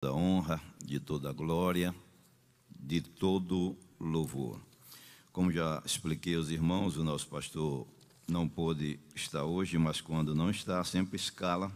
toda honra, de toda glória, de todo louvor. Como já expliquei aos irmãos, o nosso pastor não pôde estar hoje, mas quando não está, sempre escala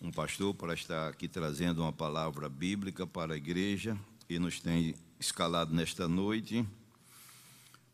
um pastor para estar aqui trazendo uma palavra bíblica para a igreja e nos tem escalado nesta noite.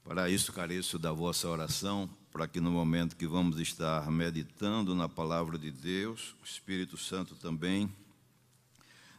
Para isso, careço da vossa oração, para que no momento que vamos estar meditando na palavra de Deus, o Espírito Santo também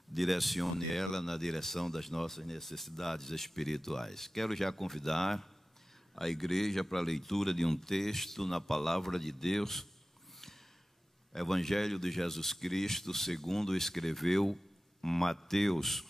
direcione ela na direção das nossas necessidades espirituais. Quero já convidar a igreja para a leitura de um texto na palavra de Deus, Evangelho de Jesus Cristo, segundo escreveu Mateus,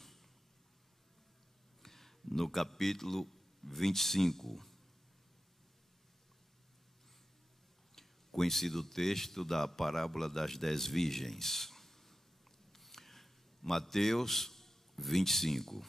no capítulo 25. Conhecido texto da parábola das dez virgens. Mateus 25,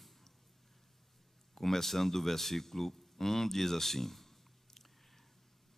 começando do versículo 1, diz assim: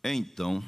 Então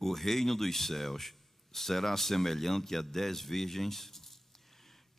o reino dos céus será semelhante a dez virgens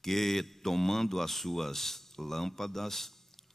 que, tomando as suas lâmpadas,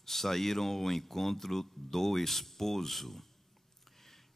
saíram ao encontro do esposo.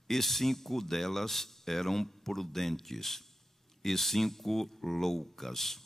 E cinco delas eram prudentes, e cinco loucas.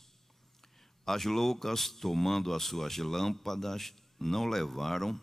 As loucas, tomando as suas lâmpadas, não levaram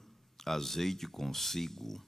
azeite consigo,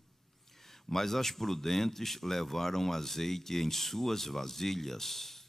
mas as prudentes levaram azeite em suas vasilhas,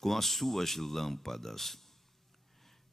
com as suas lâmpadas.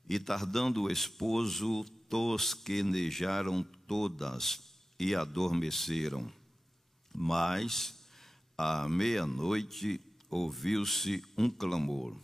E tardando o esposo, tosquenejaram todas e adormeceram. Mas, à meia-noite, ouviu-se um clamor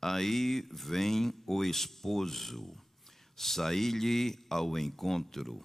Aí vem o esposo, saí-lhe ao encontro.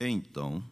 Então,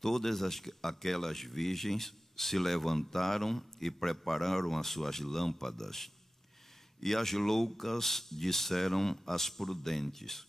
todas as, aquelas virgens se levantaram e prepararam as suas lâmpadas. E as loucas disseram às prudentes: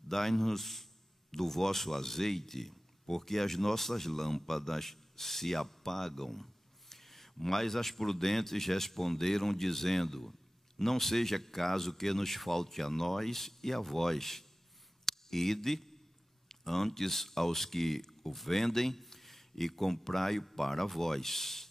Dai-nos do vosso azeite, porque as nossas lâmpadas se apagam. Mas as prudentes responderam, dizendo: não seja caso que nos falte a nós e a vós. Ide antes aos que o vendem e comprai-o para vós.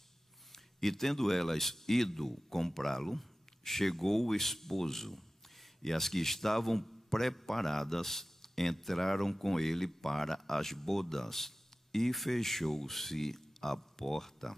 E tendo elas ido comprá-lo, chegou o esposo, e as que estavam preparadas entraram com ele para as bodas, e fechou-se a porta.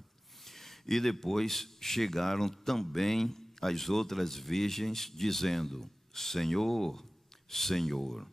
E depois chegaram também as outras virgens, dizendo: Senhor, Senhor,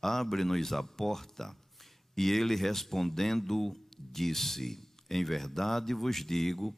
abre-nos a porta. E ele respondendo, disse: Em verdade vos digo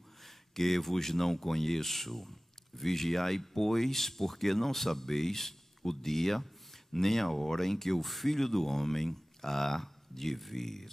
que vos não conheço. Vigiai, pois, porque não sabeis o dia nem a hora em que o Filho do Homem há de vir.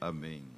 Amém.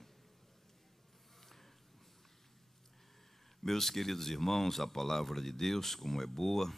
Meus queridos irmãos, a palavra de Deus, como é boa,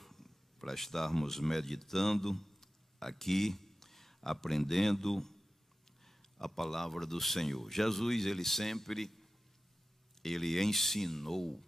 para estarmos meditando aqui, aprendendo a palavra do Senhor. Jesus, ele sempre ele ensinou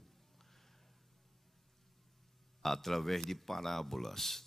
através de parábolas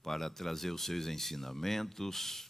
para trazer os seus ensinamentos,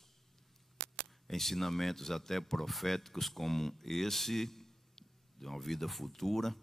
ensinamentos até proféticos como esse de uma vida futura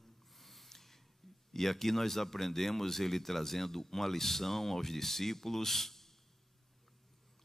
e aqui nós aprendemos ele trazendo uma lição aos discípulos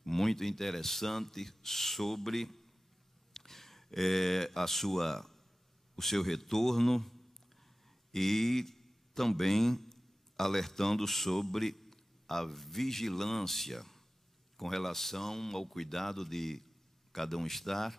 muito interessante sobre é, a sua, o seu retorno e também alertando sobre a vigilância com relação ao cuidado de cada um estar,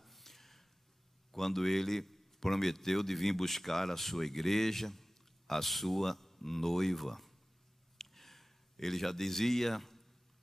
quando ele prometeu de vir buscar a sua igreja a sua noiva. Ele já dizia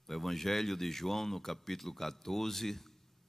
no Evangelho de João, no capítulo 14: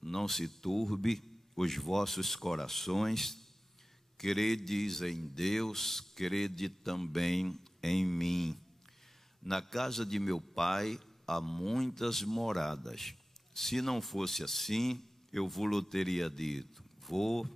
Não se turbe os vossos corações, credes em Deus, crede também em mim. Na casa de meu pai há muitas moradas. Se não fosse assim, eu vos teria dito: Vou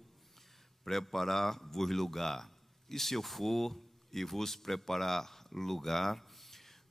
preparar-vos lugar. E se eu for e vos preparar lugar,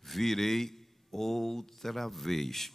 virei outra vez,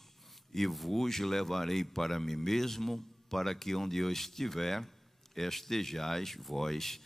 e vos levarei para mim mesmo, para que onde eu estiver, estejais vós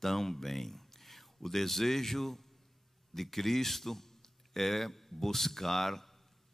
também. O desejo de Cristo é buscar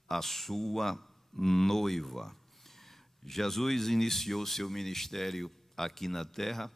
a sua noiva. Jesus iniciou seu ministério aqui na terra,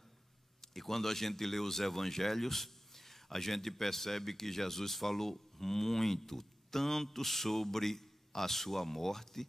e quando a gente lê os evangelhos, a gente percebe que Jesus falou muito, tanto sobre a sua morte,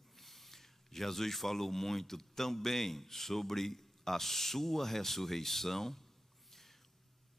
Jesus falou muito também sobre a sua ressurreição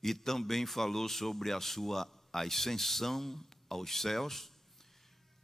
e também falou sobre a sua ascensão aos céus,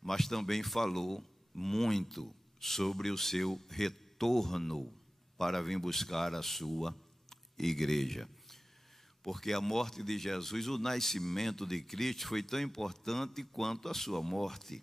mas também falou muito sobre o seu retorno para vir buscar a sua igreja. Porque a morte de Jesus, o nascimento de Cristo foi tão importante quanto a sua morte.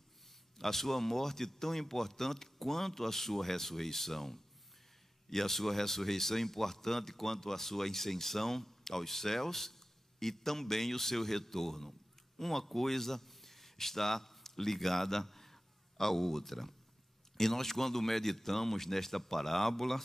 A sua morte tão importante quanto a sua ressurreição. E a sua ressurreição é importante quanto a sua ascensão aos céus e também o seu retorno. Uma coisa está ligada à outra. E nós, quando meditamos nesta parábola,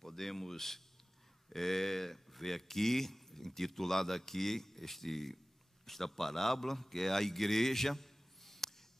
podemos é, ver aqui, intitulada aqui, este, esta parábola, que é a igreja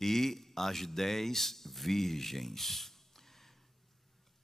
e as dez virgens.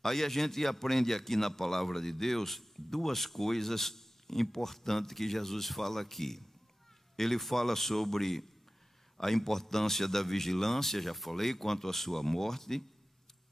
Aí a gente aprende aqui na palavra de Deus duas coisas importantes que Jesus fala aqui. Ele fala sobre a importância da vigilância, já falei, quanto à sua morte,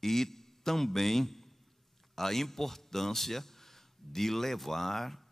e também a importância de levar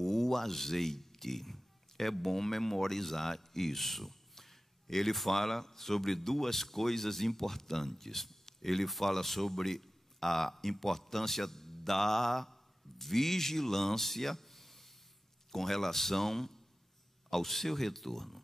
o azeite. É bom memorizar isso. Ele fala sobre duas coisas importantes. Ele fala sobre a importância da vigilância com relação ao seu retorno.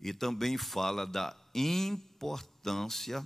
E também fala da importância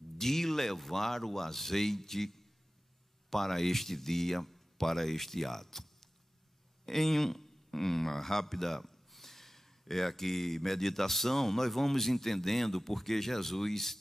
de levar o azeite para este dia, para este ato. Em uma rápida é aqui meditação, nós vamos entendendo porque Jesus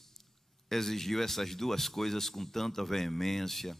exigiu essas duas coisas com tanta veemência.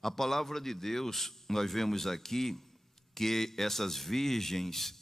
A palavra de Deus, nós vemos aqui que essas virgens,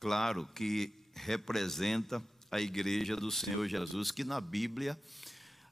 claro, que representa a igreja do Senhor Jesus, que na Bíblia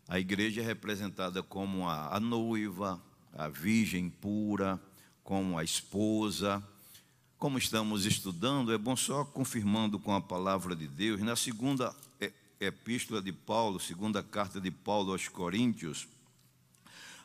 a igreja é representada como a, a noiva, a virgem pura, como a esposa. Como estamos estudando, é bom só confirmando com a palavra de Deus, na segunda epístola de Paulo, segunda carta de Paulo aos Coríntios,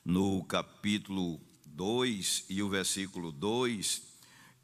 no capítulo 2 e o versículo 2,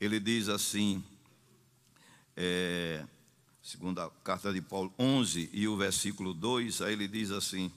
ele diz assim, é, segunda carta de Paulo 11 e o versículo 2, aí ele diz assim: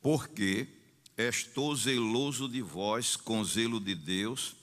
Porque estou zeloso de vós com zelo de Deus,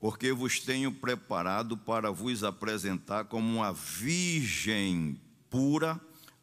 porque vos tenho preparado para vos apresentar como uma virgem pura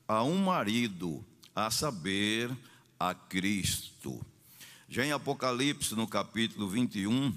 a um marido, a saber, a Cristo. Já em Apocalipse, no capítulo 21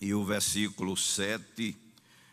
e o versículo 7,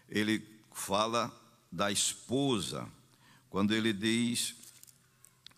ele fala da esposa, quando ele diz,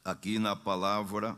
aqui na palavra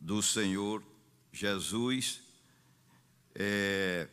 do Senhor Jesus, é,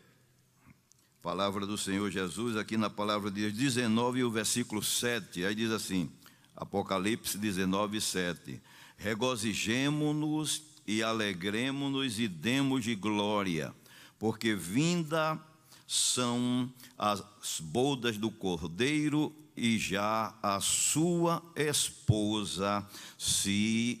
palavra do Senhor Jesus, aqui na palavra de Deus, 19 e o versículo 7, aí diz assim: Apocalipse 19, 7. Regozijemo-nos e alegremos-nos e demos de glória, porque vinda são as bodas do Cordeiro e já a sua esposa se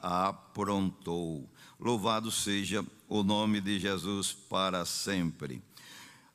aprontou. Louvado seja o nome de Jesus para sempre.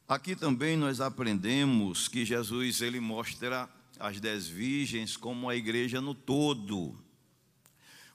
Aqui também nós aprendemos que Jesus ele mostra as dez virgens como a igreja no todo.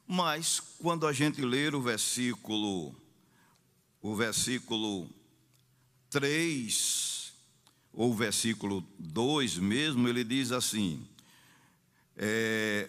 Mas quando a gente ler o versículo, o versículo 3, ou o versículo 2 mesmo, ele diz assim: é,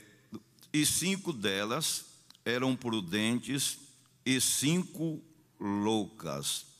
e cinco delas eram prudentes e cinco loucas.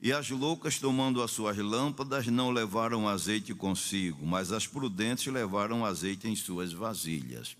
E as loucas, tomando as suas lâmpadas, não levaram azeite consigo, mas as prudentes levaram azeite em suas vasilhas.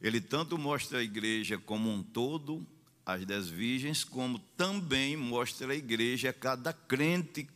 ele tanto mostra a igreja como um todo, as dez virgens, como também mostra a igreja, cada crente,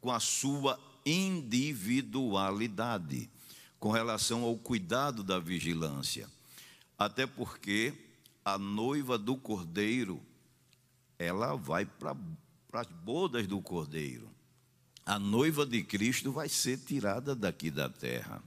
com a sua individualidade, com relação ao cuidado da vigilância. Até porque a noiva do cordeiro, ela vai para as bodas do cordeiro. A noiva de Cristo vai ser tirada daqui da terra.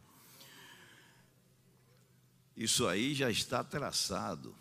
Isso aí já está traçado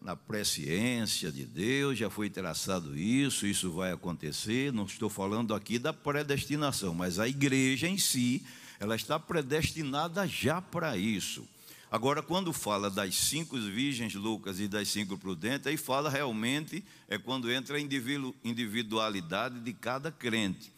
na presciência de Deus, já foi traçado isso, isso vai acontecer. Não estou falando aqui da predestinação, mas a igreja em si, ela está predestinada já para isso. Agora, quando fala das cinco virgens Lucas e das cinco prudentes, aí fala realmente, é quando entra a individualidade de cada crente.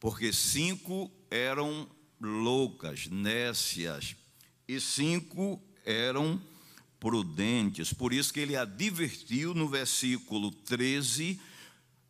Porque cinco eram loucas, nécias, e cinco eram prudentes. Por isso que ele advertiu no versículo 13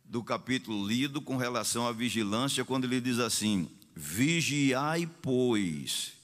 do capítulo lido com relação à vigilância, quando ele diz assim: Vigiai, pois,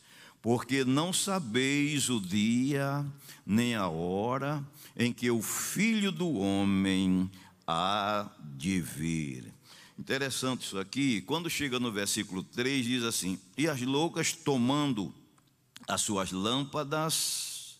porque não sabeis o dia nem a hora em que o filho do homem há de vir. Interessante isso aqui, quando chega no versículo 3, diz assim: E as loucas tomando as suas lâmpadas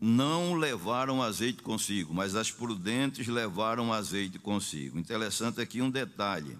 não levaram azeite consigo, mas as prudentes levaram azeite consigo. Interessante aqui um detalhe.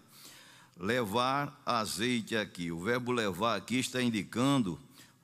Levar azeite aqui, o verbo levar aqui está indicando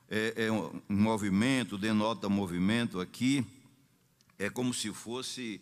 é, é um movimento, denota movimento aqui, é como se fosse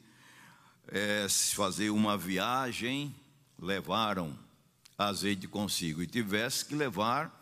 é, fazer uma viagem, levaram azeite consigo. E tivesse que levar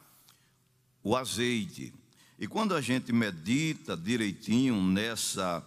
o azeite. E quando a gente medita direitinho nessa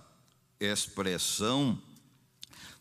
expressão,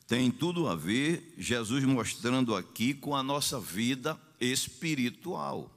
tem tudo a ver Jesus mostrando aqui com a nossa vida espiritual.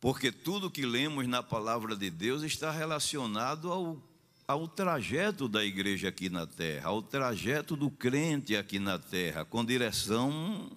Porque tudo que lemos na palavra de Deus está relacionado ao, ao trajeto da igreja aqui na terra, ao trajeto do crente aqui na terra, com direção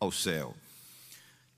ao céu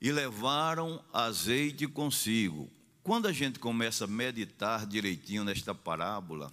e levaram azeite consigo. Quando a gente começa a meditar direitinho nesta parábola,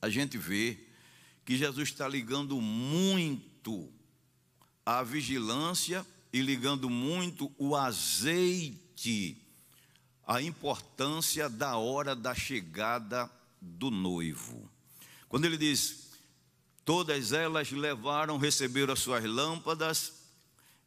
a gente vê que Jesus está ligando muito a vigilância e ligando muito o azeite, a importância da hora da chegada do noivo. Quando ele diz, todas elas levaram, receberam as suas lâmpadas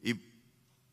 e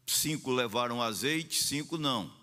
cinco levaram azeite, cinco não.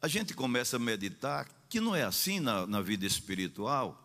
A gente começa a meditar que não é assim na, na vida espiritual.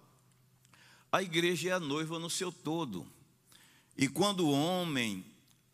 A igreja é a noiva no seu todo. E quando o homem,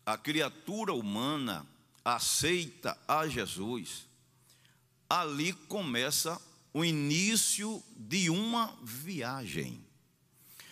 a criatura humana, aceita a Jesus, ali começa o início de uma viagem.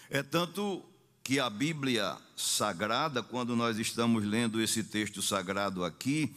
É tanto que a Bíblia Sagrada, quando nós estamos lendo esse texto sagrado aqui,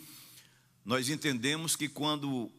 nós entendemos que quando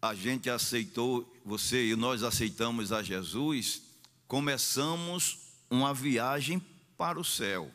a gente aceitou, você e nós aceitamos a Jesus, começamos uma viagem para o céu.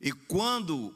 E quando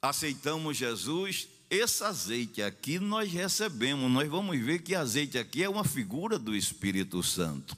aceitamos Jesus, esse azeite aqui nós recebemos. Nós vamos ver que azeite aqui é uma figura do Espírito Santo.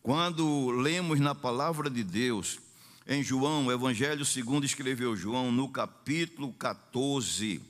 Quando lemos na palavra de Deus, em João, o Evangelho segundo escreveu João, no capítulo 14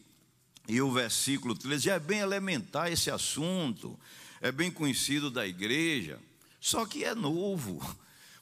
e o versículo 13, já é bem elementar esse assunto, é bem conhecido da igreja, só que é novo,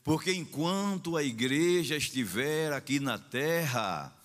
porque enquanto a igreja estiver aqui na terra,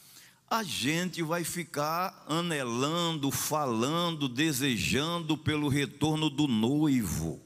a gente vai ficar anelando, falando, desejando pelo retorno do noivo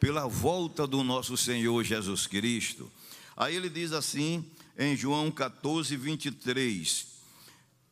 pela volta do nosso Senhor Jesus Cristo. Aí ele diz assim em João 14, 23: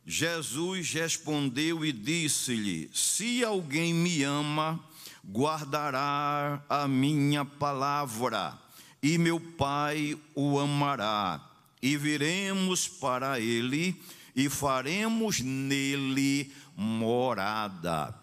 Jesus respondeu e disse-lhe: Se alguém me ama, guardará a minha palavra, e meu Pai o amará, e viremos para ele e faremos nele morada.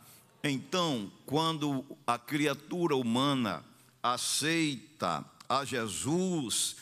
Então, quando a criatura humana aceita a Jesus,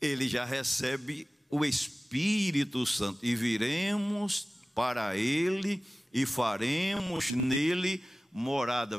ele já recebe o Espírito Santo e viremos para ele e faremos nele morada.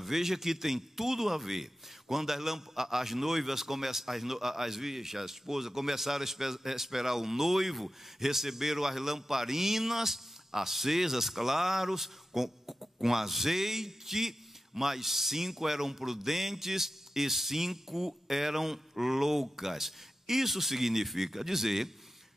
Veja que tem tudo a ver. Quando as, as noivas, as, as, virgens, a esposa, começaram a esperar o noivo, receberam as lamparinas acesas, claros, com, com azeite, mas cinco eram prudentes e cinco eram loucas. Isso significa dizer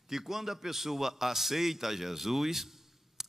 que quando a pessoa aceita Jesus,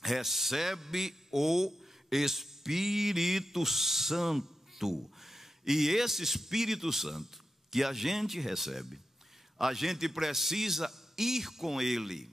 recebe o Espírito Santo. E esse Espírito Santo que a gente recebe, a gente precisa ir com ele,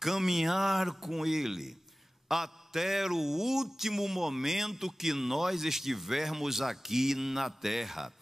caminhar com ele, até o último momento que nós estivermos aqui na terra.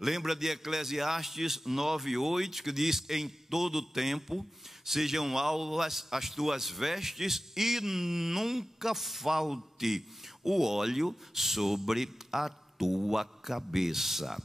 Lembra de Eclesiastes 9:8 que diz: "Em todo tempo sejam alvas as tuas vestes e nunca falte o óleo sobre a tua cabeça".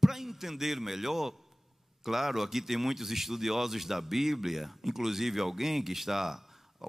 Para entender melhor, claro, aqui tem muitos estudiosos da Bíblia, inclusive alguém que está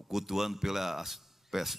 cultuando pela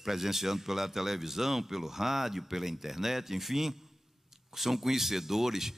presenciando pela televisão, pelo rádio, pela internet, enfim, são conhecedores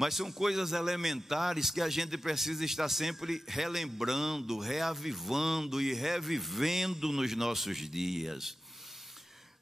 mas são coisas elementares que a gente precisa estar sempre relembrando, reavivando e revivendo nos nossos dias.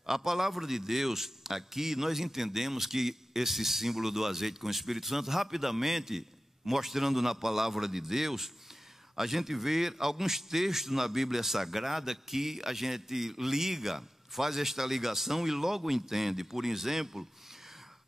A palavra de Deus, aqui, nós entendemos que esse símbolo do azeite com o Espírito Santo, rapidamente, mostrando na palavra de Deus, a gente vê alguns textos na Bíblia Sagrada que a gente liga, faz esta ligação e logo entende. Por exemplo,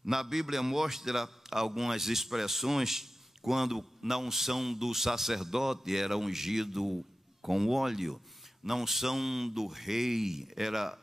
na Bíblia mostra algumas expressões quando na unção do sacerdote era ungido com óleo, na unção do rei era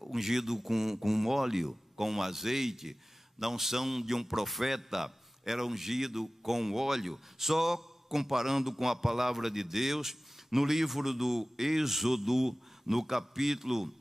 ungido com, com óleo, com azeite, na unção de um profeta era ungido com óleo. Só comparando com a palavra de Deus, no livro do Êxodo, no capítulo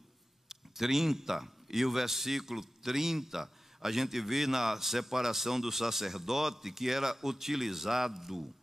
30 e o versículo 30, a gente vê na separação do sacerdote que era utilizado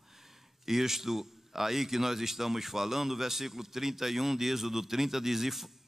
isto aí que nós estamos falando, versículo 31 de Êxodo 30 diz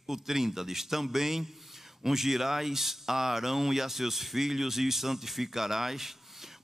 o 30 diz: "Também ungirás a Arão e a seus filhos e os santificarás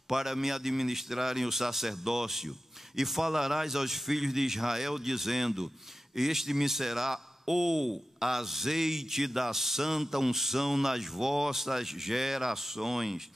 para me administrarem o sacerdócio, e falarás aos filhos de Israel dizendo: Este me será ou azeite da santa unção nas vossas gerações.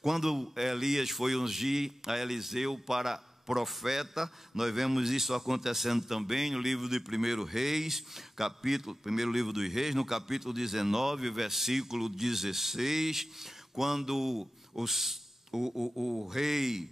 Quando Elias foi ungir a Eliseu para profeta, nós vemos isso acontecendo também no livro de 1 Reis, capítulo, primeiro livro dos Reis, no capítulo 19, versículo 16, quando os, o, o, o, rei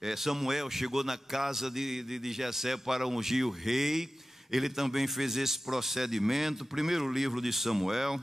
eh, Samuel chegou na casa de, de, de Jessé para ungir o rei, ele também fez esse procedimento. Primeiro livro de Samuel,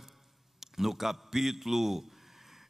no capítulo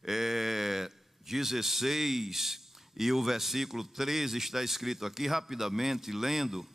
é, 16 e o versículo 13 está escrito aqui, rapidamente, lendo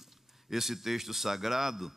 esse texto sagrado.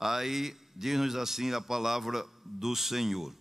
Aí diz-nos assim a palavra do Senhor.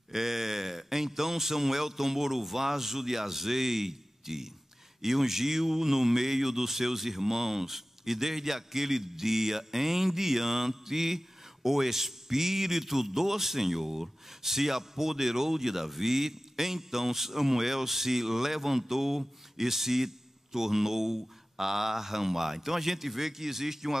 É, então Samuel tomou o vaso de azeite e ungiu no meio dos seus irmãos e desde aquele dia em diante, o Espírito do Senhor se apoderou de Davi. Então Samuel se levantou e se tornou a ramar. Então a gente vê que existe uma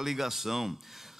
ligação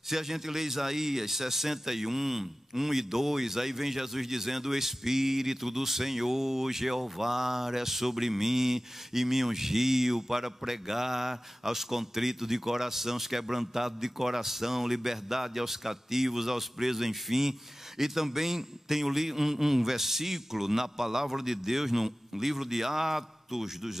se a gente lê Isaías 61, 1 e 2, aí vem Jesus dizendo: O Espírito do Senhor Jeová é sobre mim e me ungiu para pregar aos contritos de coração, os quebrantados de coração, liberdade aos cativos, aos presos, enfim. E também tem um, um versículo na palavra de Deus, no livro de Atos dos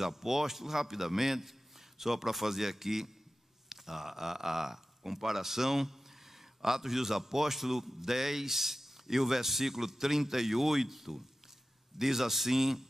Apóstolos, rapidamente, só para fazer aqui a, a, a comparação. Atos dos Apóstolos 10 e o versículo 38 diz assim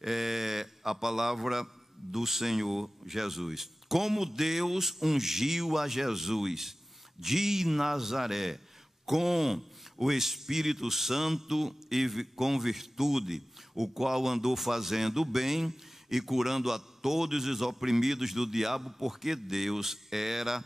é, a palavra do Senhor Jesus. Como Deus ungiu a Jesus de Nazaré com o Espírito Santo e com virtude, o qual andou fazendo bem e curando a todos os oprimidos do diabo, porque Deus era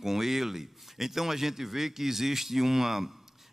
com ele. Então a gente vê que existe uma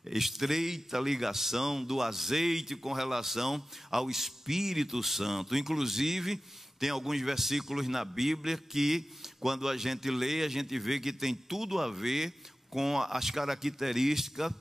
estreita ligação do azeite com relação ao Espírito Santo. Inclusive, tem alguns versículos na Bíblia que, quando a gente lê, a gente vê que tem tudo a ver com as características,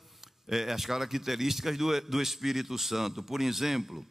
é, as características do, do Espírito Santo. Por exemplo,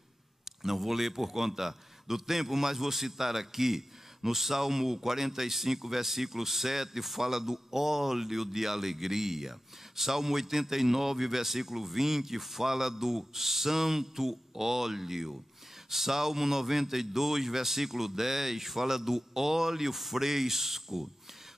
não vou ler por conta do tempo, mas vou citar aqui no Salmo 45, versículo 7, fala do óleo de alegria. Salmo 89, versículo 20, fala do santo óleo. Salmo 92, versículo 10, fala do óleo fresco.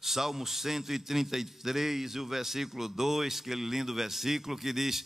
Salmo 133, o versículo 2, aquele lindo versículo que diz: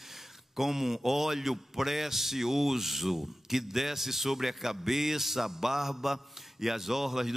como óleo precioso que desce sobre a cabeça, a barba e as orlas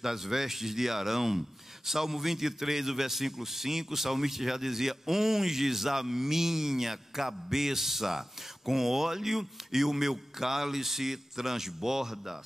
das vestes de Arão. Salmo 23, o versículo 5, o salmista já dizia: Unges a minha cabeça com óleo e o meu cálice transborda.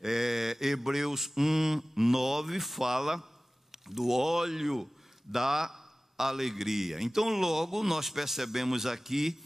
É, Hebreus 1, 9 fala do óleo da alegria. Então, logo nós percebemos aqui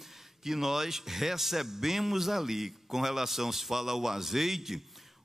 que nós recebemos ali, com relação, se fala o azeite,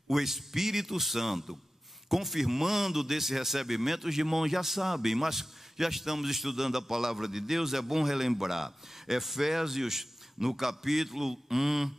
o Espírito Santo. Confirmando desse recebimento, os irmãos já sabem, mas já estamos estudando a palavra de Deus, é bom relembrar. Efésios, no capítulo 1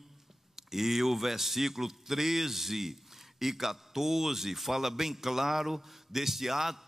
e o versículo 13 e 14, fala bem claro desse ato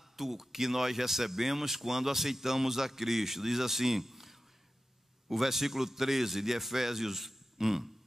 que nós recebemos quando aceitamos a Cristo. Diz assim, o versículo 13 de Efésios 1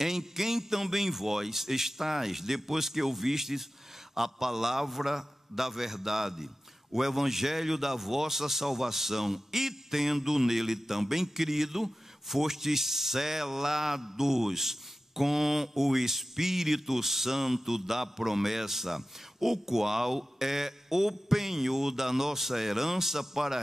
em quem também vós estáis, depois que ouvistes a palavra da verdade, o evangelho da vossa salvação, e tendo nele também crido, fostes selados com o Espírito Santo da promessa, o qual é o penhor da nossa herança para a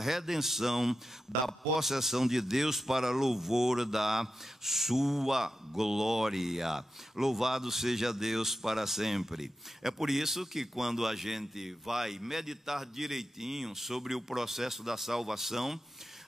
redenção da possessão de Deus para louvor da sua glória. Louvado seja Deus para sempre. É por isso que quando a gente vai meditar direitinho sobre o processo da salvação,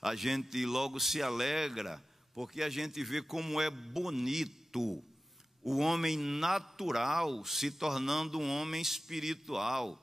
a gente logo se alegra, porque a gente vê como é bonito o homem natural se tornando um homem espiritual.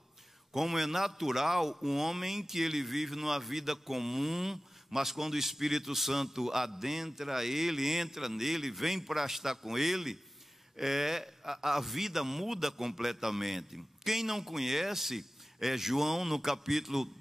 Como é natural um homem que ele vive numa vida comum, mas quando o Espírito Santo adentra ele, entra nele, vem para estar com ele, é, a, a vida muda completamente. Quem não conhece, é João no capítulo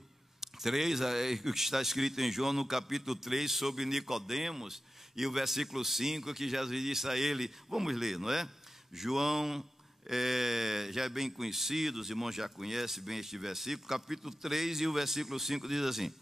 3, é, o que está escrito em João no capítulo 3 sobre Nicodemos, e o versículo 5 que Jesus disse a ele, vamos ler, não é? João é, já é bem conhecido, os irmãos já conhecem bem este versículo, capítulo 3 e o versículo 5 diz assim: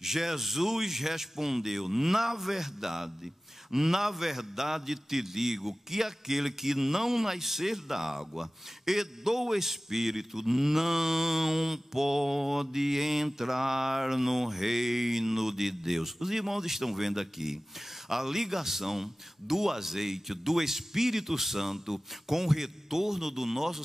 Jesus respondeu: Na verdade, na verdade te digo que aquele que não nascer da água e do Espírito não pode entrar no reino de Deus. Os irmãos estão vendo aqui a ligação do azeite, do Espírito Santo, com o retorno do nosso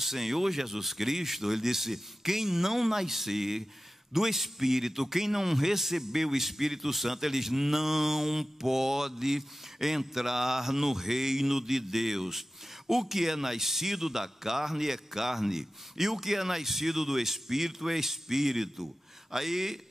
Senhor Jesus Cristo. Ele disse: quem não nascer do Espírito, quem não recebeu o Espírito Santo, eles não pode entrar no reino de Deus. O que é nascido da carne é carne, e o que é nascido do Espírito é Espírito. Aí,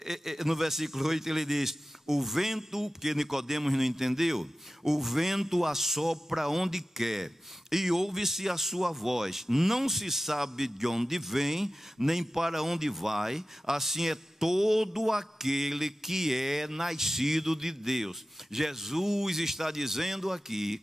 é, é, no versículo 8, ele diz: O vento, porque Nicodemos não entendeu, o vento assopra onde quer e ouve-se a sua voz. Não se sabe de onde vem, nem para onde vai, assim é todo aquele que é nascido de Deus. Jesus está dizendo aqui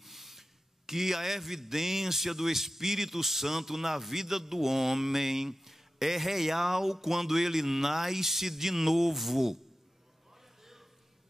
que a evidência do Espírito Santo na vida do homem é real quando ele nasce de novo.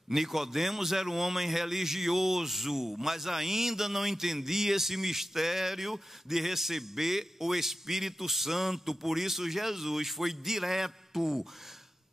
Nicodemos era um homem religioso, mas ainda não entendia esse mistério de receber o Espírito Santo. Por isso Jesus foi direto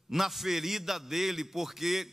na ferida dele, porque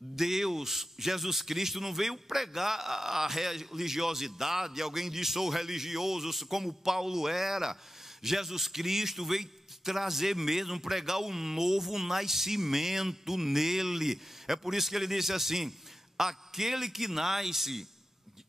Deus, Jesus Cristo, não veio pregar a religiosidade. Alguém disse sou religioso, como Paulo era. Jesus Cristo veio trazer mesmo, pregar o novo nascimento nele. É por isso que ele disse assim: aquele que nasce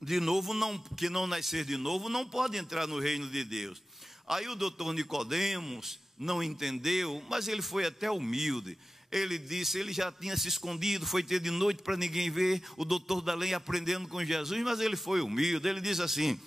de novo, não, que não nascer de novo, não pode entrar no reino de Deus. Aí o doutor Nicodemos não entendeu, mas ele foi até humilde. Ele disse, ele já tinha se escondido, foi ter de noite para ninguém ver, o doutor da lei aprendendo com Jesus, mas ele foi humilde. Ele diz assim: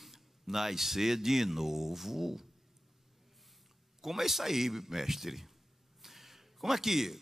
nascer de novo como é isso aí, mestre? Como é que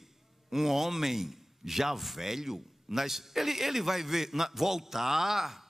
um homem já velho, ele, ele vai ver, voltar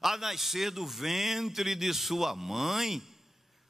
a nascer do ventre de sua mãe?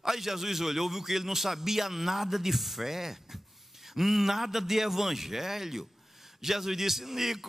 Aí Jesus olhou, viu que ele não sabia nada de fé, nada de evangelho. Jesus disse: Nicodemos,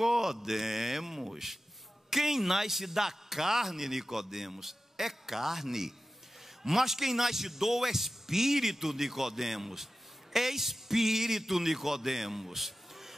quem nasce da carne, Nicodemos, é carne. Mas quem nasce do espírito, Nicodemos, é espírito, Nicodemos.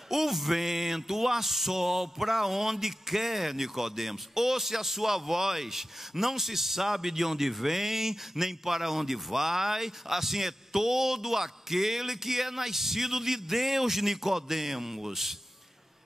O vento assopra onde quer, Nicodemos. Ouça a sua voz. Não se sabe de onde vem, nem para onde vai. Assim é todo aquele que é nascido de Deus, Nicodemos.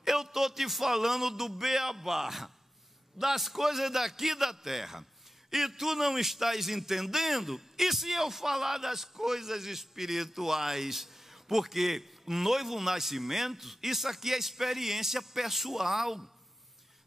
Eu estou te falando do beabá, das coisas daqui da terra e tu não estás entendendo? E se eu falar das coisas espirituais? Porque noivo nascimento, isso aqui é experiência pessoal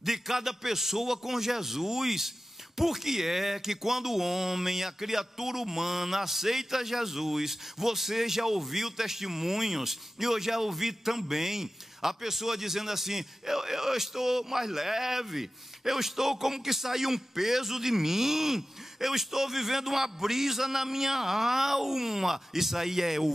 de cada pessoa com Jesus. Por que é que quando o homem, a criatura humana, aceita Jesus, você já ouviu testemunhos, e eu já ouvi também, a pessoa dizendo assim: eu, eu estou mais leve, eu estou como que saiu um peso de mim, eu estou vivendo uma brisa na minha alma. Isso aí é o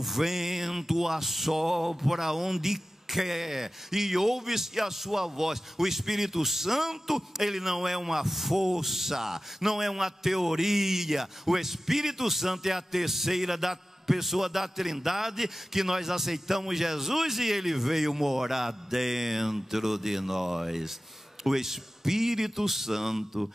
vento assopra onde quer e ouve-se a sua voz. O Espírito Santo, ele não é uma força, não é uma teoria. O Espírito Santo é a terceira da pessoa da Trindade que nós aceitamos Jesus e ele veio morar dentro de nós o Espírito Santo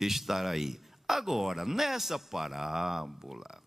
estará aí. Agora, nessa parábola,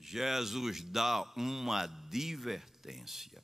Jesus dá uma advertência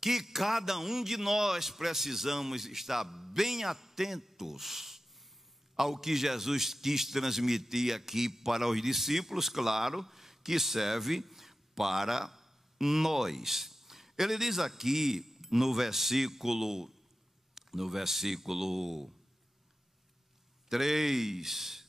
que cada um de nós precisamos estar bem atentos ao que Jesus quis transmitir aqui para os discípulos, claro, que serve para nós. Ele diz aqui no versículo no versículo 3,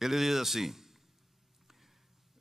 ele diz assim,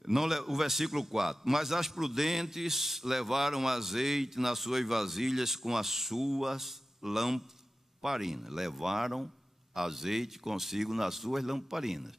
não, o versículo 4: Mas as prudentes levaram azeite nas suas vasilhas com as suas lamparinas. Levaram azeite consigo nas suas lamparinas.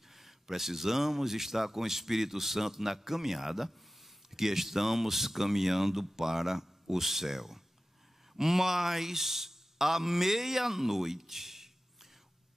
Precisamos estar com o Espírito Santo na caminhada, que estamos caminhando para o céu. Mas à meia-noite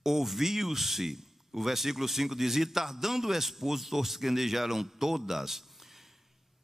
ouviu-se, o versículo 5 diz: E tardando o esposo, tosquenejaram todas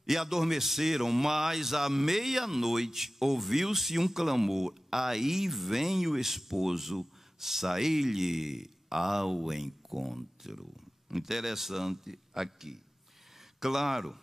e adormeceram, mas à meia-noite ouviu-se um clamor: Aí vem o esposo, saí-lhe ao encontro. Interessante aqui. Claro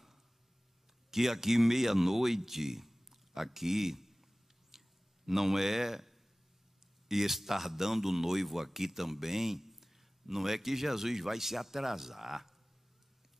que aqui meia-noite, aqui não é, e estar dando o noivo aqui também, não é que Jesus vai se atrasar.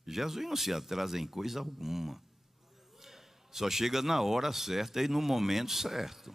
Jesus não se atrasa em coisa alguma. Só chega na hora certa e no momento certo.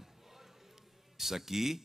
Isso aqui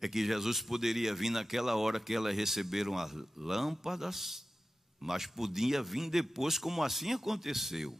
é que Jesus poderia vir naquela hora que elas receberam as lâmpadas, mas podia vir depois, como assim aconteceu.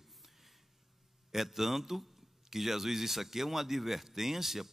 É tanto que Jesus, isso aqui é uma advertência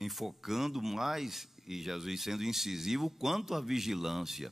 enfocando mais, e Jesus sendo incisivo, quanto à vigilância.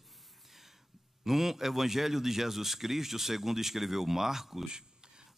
No Evangelho de Jesus Cristo, segundo escreveu Marcos,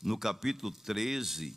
no capítulo 13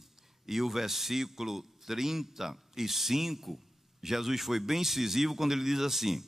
e o versículo 35, Jesus foi bem incisivo quando ele diz assim: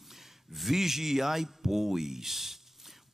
Vigiai, pois,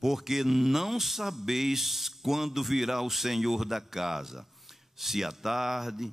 porque não sabeis quando virá o Senhor da casa, se à tarde,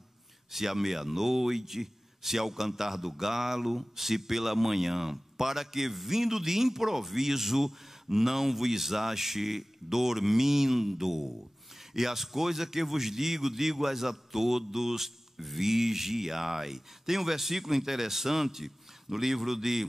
se à meia-noite, se ao cantar do galo, se pela manhã, para que vindo de improviso não vos ache dormindo. E as coisas que vos digo, digo-as a todos, vigiai. Tem um versículo interessante no livro de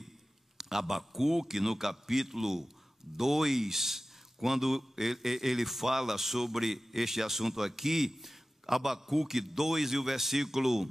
Abacuque, no capítulo 2, quando ele fala sobre este assunto aqui, Abacuque 2 e o versículo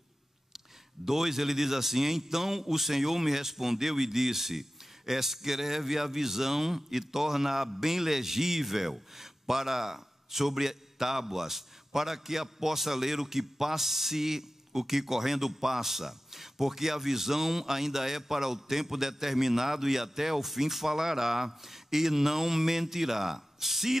2, ele diz assim: Então o Senhor me respondeu e disse: Escreve a visão e torna-a bem legível para sobre tábuas, para que a possa ler o que passe, o que correndo passa, porque a visão ainda é para o tempo determinado e até o fim falará e não mentirá. Se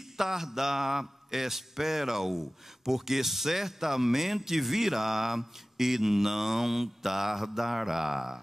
tardar, espera-o, porque certamente virá e não tardará.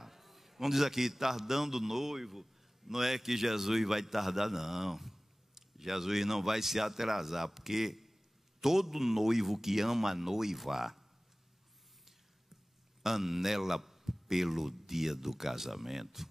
Vamos dizer aqui, tardando o noivo, não é que Jesus vai tardar, não. Jesus não vai se atrasar, porque todo noivo que ama a noiva anela pelo dia do casamento.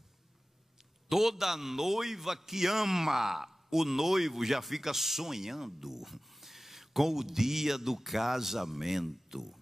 Toda noiva que ama o noivo já fica sonhando com o dia do casamento.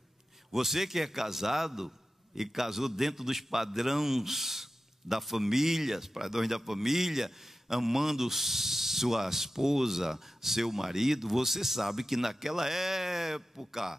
Você que é casado e casou dentro dos padrões da família, padrões da família, amando sua esposa, seu marido, você sabe que naquela época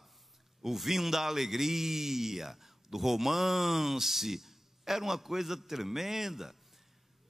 o vinho da alegria, do romance, era uma coisa tremenda.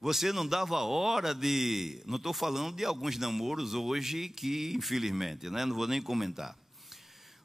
Você não dava hora de. Não estou falando de alguns namoros hoje que, infelizmente, né, não vou nem comentar.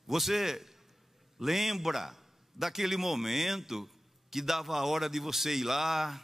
Você lembra daquele momento que dava a hora de você ir lá,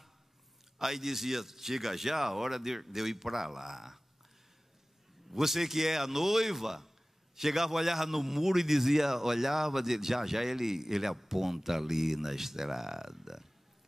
Aí dizia: chega já a hora de, eu ir para lá. Você que é a noiva, chegava, olhava no muro e dizia, olhava, já já ele, ele aponta ali na estrada.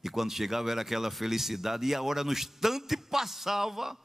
E quando chegava era aquela felicidade, e a hora no instante passava.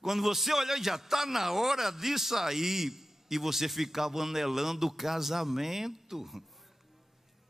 Quando você olhava, já está na hora de sair. E você ficava anelando o casamento.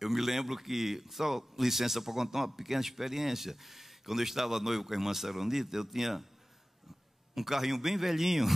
Eu me lembro que, só licença para contar uma pequena experiência. Quando eu estava noivo com a irmã Sarondita, eu tinha um carrinho bem velhinho.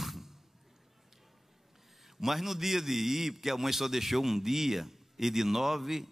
Mas no dia de ir, porque a mãe só deixou um dia, e de nove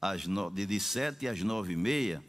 às nove, de sete às nove e meia,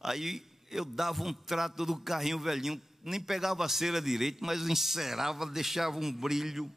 aí eu dava um trato do carrinho velhinho, nem pegava a cera direito, mas encerava, deixava um brilho.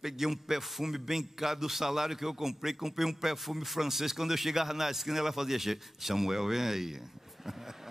Peguei um perfume bem caro do salário que eu comprei, comprei um perfume francês. Quando eu chegava na esquina, ela fazia: Samuel, vem aí.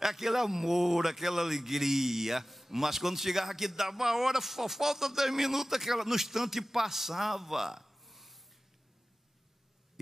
Aquele amor, aquela alegria. Mas quando chegava aqui, dava a hora, falta 10 minutos, aquela, no instante passava.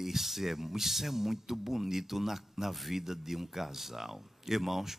Isso é, isso é muito bonito na, na vida de um casal. Irmãos,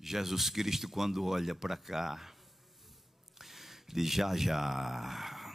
Jesus Cristo, quando olha para cá, diz: já, já,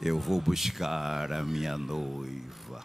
eu vou buscar a minha noiva.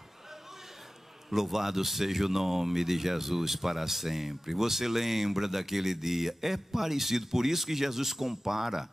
Louvado seja o nome de Jesus para sempre. Você lembra daquele dia? É parecido, por isso que Jesus compara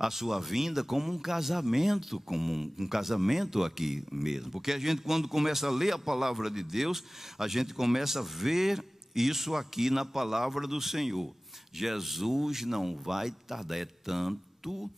a sua vinda como um casamento, como um, um, casamento aqui mesmo. Porque a gente, quando começa a ler a palavra de Deus, a gente começa a ver isso aqui na palavra do Senhor. Jesus não vai tardar, é tanto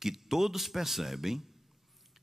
que todos percebem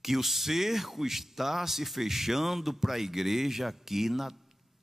que o cerco está se fechando para a igreja aqui na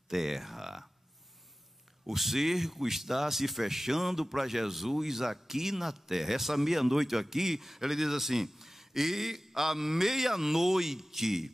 terra. O cerco está se fechando para Jesus aqui na terra. Essa meia-noite aqui, ele diz assim: E à meia-noite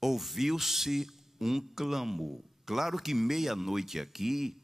ouviu-se um clamor. Claro que meia-noite aqui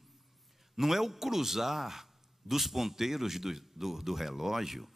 não é o cruzar dos ponteiros do, do, do relógio,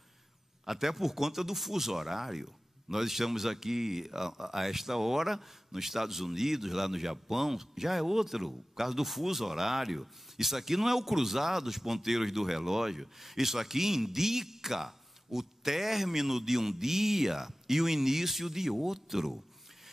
até por conta do fuso horário. Nós estamos aqui a, a, esta hora, nos Estados Unidos, lá no Japão, já é outro, por causa do fuso horário. Isso aqui não é o cruzar dos ponteiros do relógio. Isso aqui indica o término de um dia e o início de outro.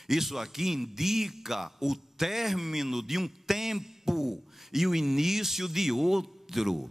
Isso aqui indica o término de um tempo e o início de outro.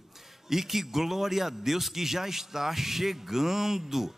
E que glória a Deus que já está chegando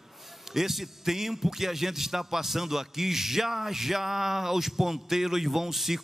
esse tempo que a gente está passando aqui, já já os ponteiros vão se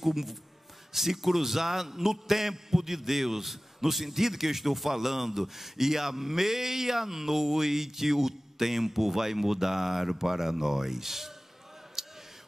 se cruzar no tempo de Deus, no sentido que eu estou falando, e à meia-noite o tempo vai mudar para nós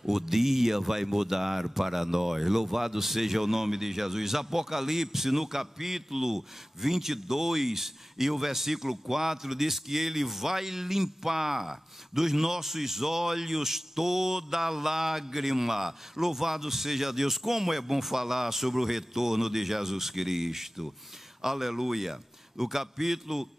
o dia vai mudar para nós. Louvado seja o nome de Jesus. Apocalipse, no capítulo 22 e o versículo 4, diz que ele vai limpar dos nossos olhos toda lágrima. Louvado seja Deus. Como é bom falar sobre o retorno de Jesus Cristo. Aleluia. No capítulo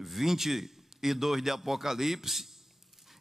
22 de Apocalipse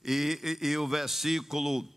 e, e, e o versículo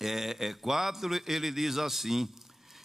é, é, 4, ele diz assim: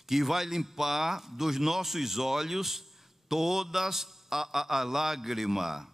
que vai limpar dos nossos olhos todas a, a, a lágrima.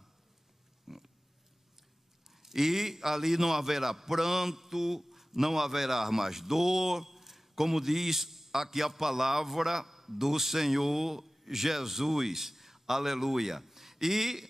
E ali não haverá pranto, não haverá mais dor, como diz aqui a palavra do Senhor Jesus. Aleluia. E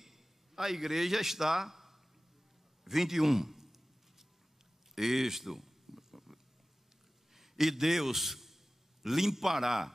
a igreja está 21. Isto e Deus limpará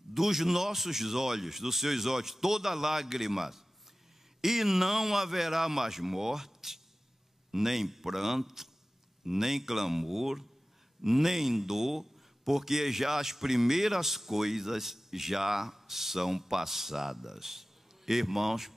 dos nossos olhos, dos seus olhos, toda lágrima, e não haverá mais morte, nem pranto, nem clamor, nem dor, porque já as primeiras coisas já são passadas. Irmãos,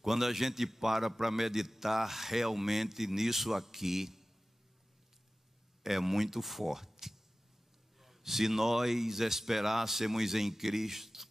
quando a gente para para meditar realmente nisso aqui, é muito forte. Se nós esperássemos em Cristo,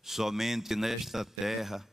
somente nesta terra,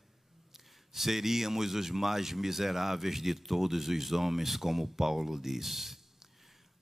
seríamos os mais miseráveis de todos os homens, como Paulo disse.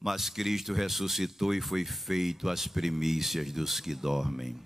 Mas Cristo ressuscitou e foi feito as primícias dos que dormem.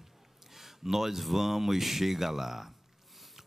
Nós vamos chegar lá.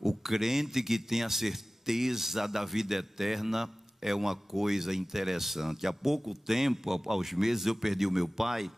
O crente que tem a certeza da vida eterna é uma coisa interessante. Há pouco tempo, aos meses, eu perdi o meu pai.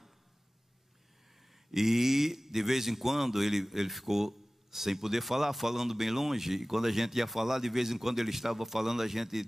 E de vez em quando ele, ele ficou sem poder falar, falando bem longe. E quando a gente ia falar, de vez em quando ele estava falando, a gente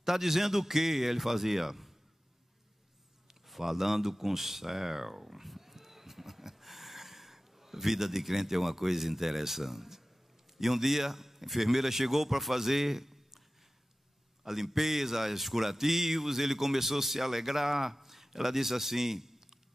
está dizendo o que? Ele fazia falando com o céu. Vida de crente é uma coisa interessante. E um dia, a enfermeira chegou para fazer a limpeza, os curativos, ele começou a se alegrar. Ela disse assim: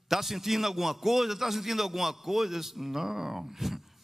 Está sentindo alguma coisa? Está sentindo alguma coisa? Disse, Não,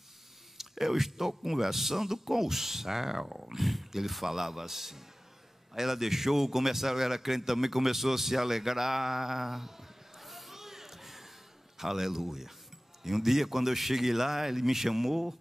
eu estou conversando com o céu. Ele falava assim. Aí ela deixou, começaram, era crente também, começou a se alegrar. Aleluia. E um dia, quando eu cheguei lá, ele me chamou,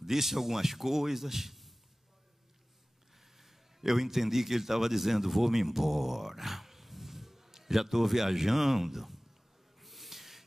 disse algumas coisas eu entendi que ele estava dizendo: vou-me embora, já estou viajando.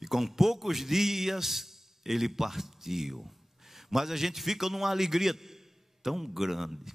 E com poucos dias ele partiu. Mas a gente fica numa alegria tão grande,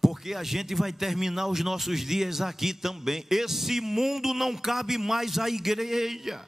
porque a gente vai terminar os nossos dias aqui também. Esse mundo não cabe mais à igreja.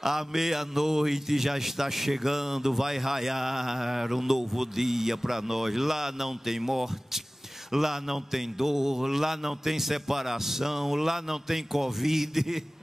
A meia-noite já está chegando, vai raiar um novo dia para nós. Lá não tem morte, lá não tem dor, lá não tem separação, lá não tem Covid.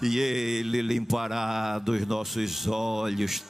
E Ele limpará dos nossos olhos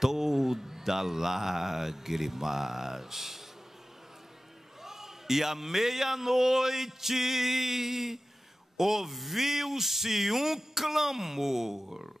toda lágrimas. E à meia-noite ouviu-se um clamor: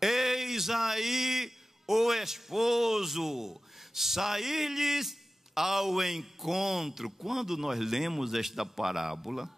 Eis aí o esposo, saí-lhes ao encontro. Quando nós lemos esta parábola,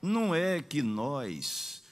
não é que nós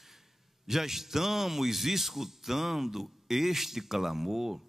já estamos escutando este clamor.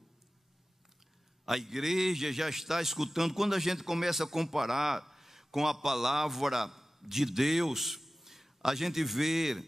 A igreja já está escutando. Quando a gente começa a comparar com a palavra de Deus, a gente vê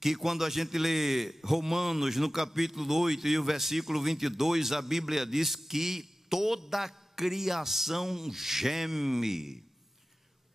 que quando a gente lê Romanos no capítulo 8 e o versículo 22, a Bíblia diz que toda criação geme,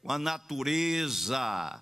com a natureza.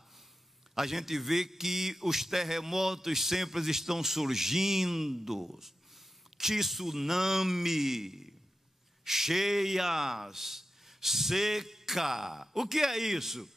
A gente vê que os terremotos sempre estão surgindo, tsunami, cheias, seca. O que é isso?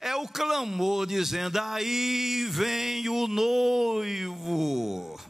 é o clamor dizendo: aí vem o noivo.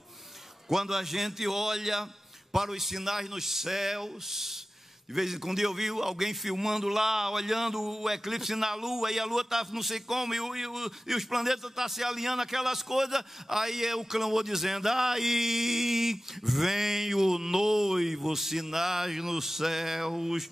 Quando a gente olha para os sinais nos céus, de vez em quando eu vi alguém filmando lá, olhando o eclipse na lua, e a lua está não sei como, e, e, e os planetas estão tá se alinhando, aquelas coisas. Aí é o clamor dizendo: aí vem o noivo, sinais nos céus.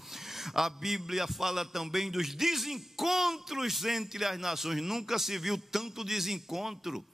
A Bíblia fala também dos desencontros entre as nações. Nunca se viu tanto desencontro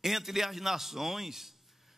entre as nações,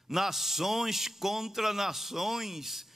nações contra nações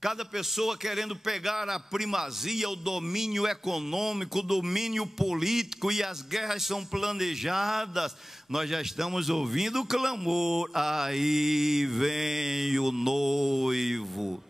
Cada pessoa querendo pegar a primazia, o domínio econômico, o domínio político, e as guerras são planejadas. Nós já estamos ouvindo o clamor: aí vem o noivo.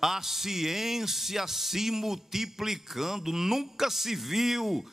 A ciência se multiplicando, nunca se viu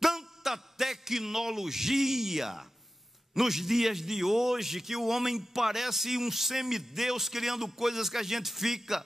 tanta tecnologia nos dias de hoje que o homem parece um semideus criando coisas que a gente fica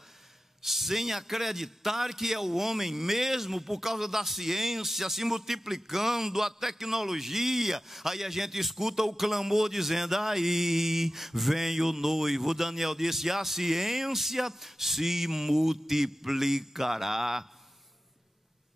sem acreditar que é o homem mesmo, por causa da ciência se multiplicando, a tecnologia. Aí a gente escuta o clamor dizendo: aí vem o noivo. Daniel disse: a ciência se multiplicará.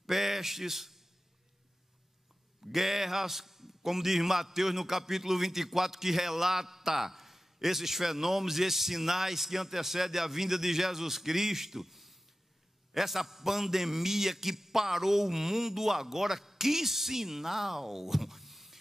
Pestes, guerras, como diz Mateus no capítulo 24, que relata esses fenômenos e esses sinais que antecedem a vinda de Jesus Cristo. Essa pandemia que parou o mundo agora, que sinal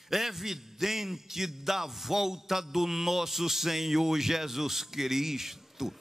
evidente da volta do nosso Senhor Jesus Cristo.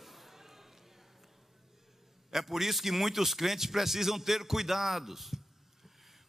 É por isso que muitos crentes precisam ter cuidados.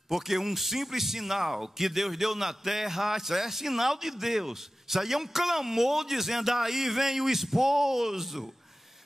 Porque um simples sinal que Deus deu na terra é sinal de Deus. Isso aí é um clamor dizendo: aí vem o esposo,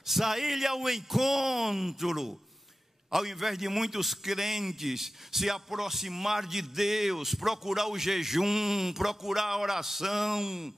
sair-lhe ao encontro. Ao invés de muitos crentes se aproximar de Deus, procurar o jejum, procurar a oração,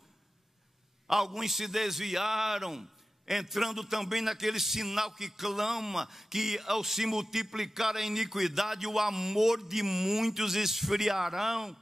alguns se desviaram, entrando também naquele sinal que clama que ao se multiplicar a iniquidade, o amor de muitos esfriarão,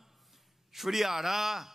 esfriará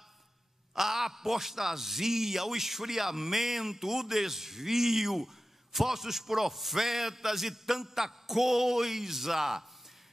a apostasia, o esfriamento, o desvio, falsos profetas e tanta coisa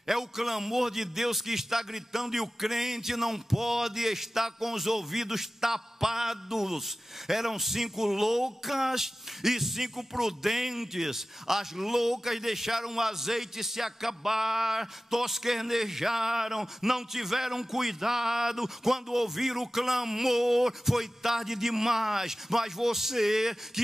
é o clamor de Deus que está gritando e o crente não pode estar com os ouvidos tapados. Eram cinco loucas e cinco prudentes. As loucas deixaram o azeite se acabar, tosquenejaram, não tiveram cuidado. Quando ouviram o clamor, foi tarde demais. Mas você que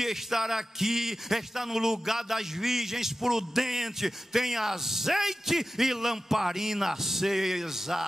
está aqui, está no lugar das virgens prudentes, tem azeite e lâmpada lamparina acesa.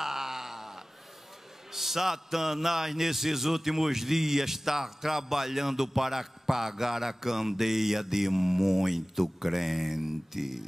Satanás, nesses últimos dias, está trabalhando para apagar a candeia de muito crente.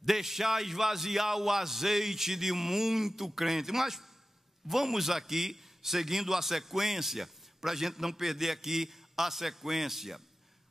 Deixar esvaziar o azeite de muito crente. Mas vamos aqui, seguindo a sequência, para a gente não perder aqui a sequência.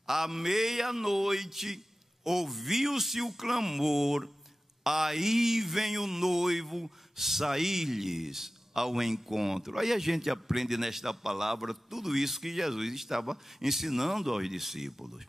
À meia-noite, ouviu-se o clamor, aí vem o noivo sair-lhes ao encontro. Aí a gente aprende nesta palavra tudo isso que Jesus estava ensinando aos discípulos.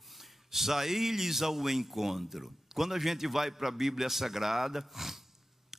Sair-lhes ao encontro. Quando a gente vai para a Bíblia Sagrada,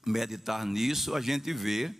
meditar nisso, a gente vê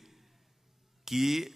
que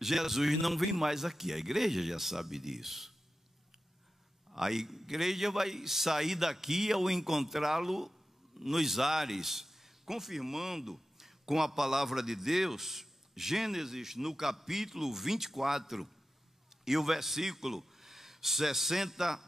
Jesus não vem mais aqui. A igreja já sabe disso. A igreja vai sair daqui ao encontrá-lo nos ares, confirmando com a palavra de Deus, Gênesis no capítulo 24 e o versículo 60,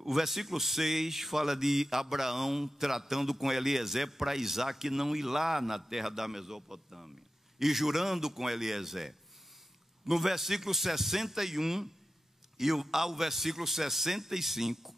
o versículo 6 fala de Abraão tratando com Eliezer para Isaac não ir lá na terra da Mesopotâmia e jurando com Eliezer. No versículo 61, e ao versículo 65,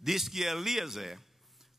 diz que Eliezer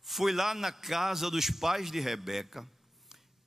foi lá na casa dos pais de Rebeca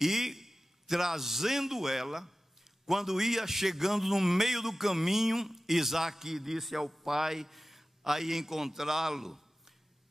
e, trazendo ela, quando ia chegando no meio do caminho, Isaac disse ao pai a ir encontrá-lo.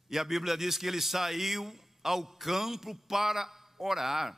E a Bíblia diz que ele saiu ao campo para orar.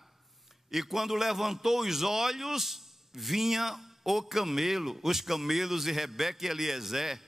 E quando levantou os olhos, vinha o camelo, os camelos e Rebeca e Eliezer.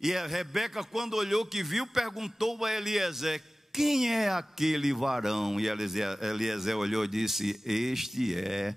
E a Rebeca, quando olhou que viu, perguntou a Eliezer: Quem é aquele varão? E Eliezer, olhou e disse: Este é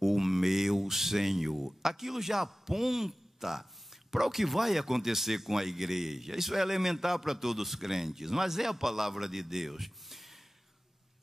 o meu Senhor. Aquilo já aponta para o que vai acontecer com a igreja. Isso é elementar para todos os crentes, mas é a palavra de Deus.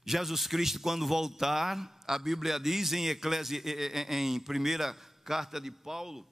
Jesus Cristo, quando voltar, a Bíblia diz em, Eclesi, em primeira carta de Paulo,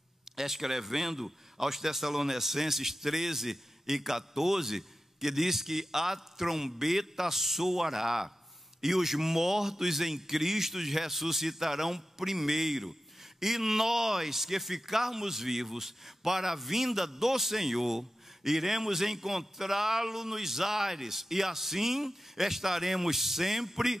escrevendo aos Tessalonicenses 13 e 14, que diz que a trombeta soará e os mortos em Cristo ressuscitarão primeiro. E nós que ficarmos vivos para a vinda do Senhor, iremos encontrá-lo nos ares, e assim estaremos sempre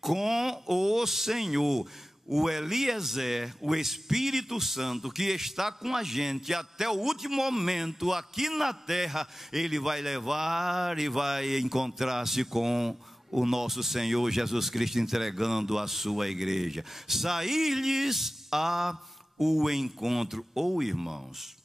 com o Senhor. O Eliezer, o Espírito Santo, que está com a gente até o último momento aqui na terra, ele vai levar e vai encontrar-se com o nosso Senhor Jesus Cristo entregando a sua igreja. Sair-lhes a o encontro, ou irmãos,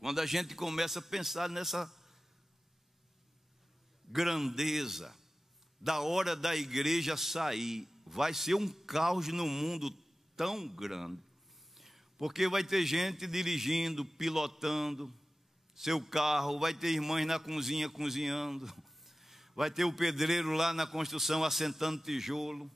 quando a gente começa a pensar nessa grandeza da hora da igreja sair, vai ser um caos no mundo tão grande. Porque vai ter gente dirigindo, pilotando seu carro, vai ter irmãs na cozinha cozinhando, vai ter o pedreiro lá na construção assentando tijolo,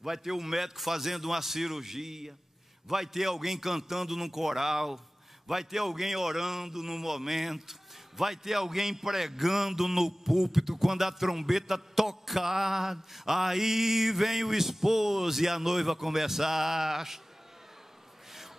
vai ter o médico fazendo uma cirurgia, vai ter alguém cantando num coral, vai ter alguém orando no momento, vai ter alguém pregando no púlpito quando a trombeta tocar. Aí vem o esposo e a noiva conversar.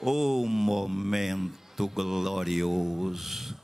O oh, momento glorioso.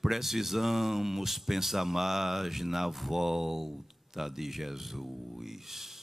Precisamos pensar mais na volta de Jesus.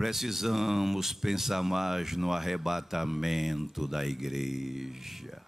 Precisamos pensar mais no arrebatamento da igreja.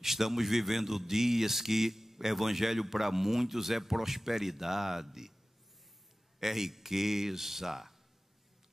Estamos vivendo dias que evangelho para muitos é prosperidade, é riqueza,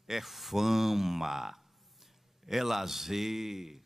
é fama, é lazer,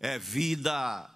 é vida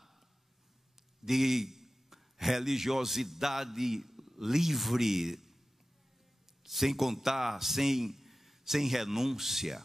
de religiosidade livre, sem contar, sem sem renúncia,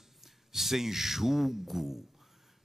sem julgo.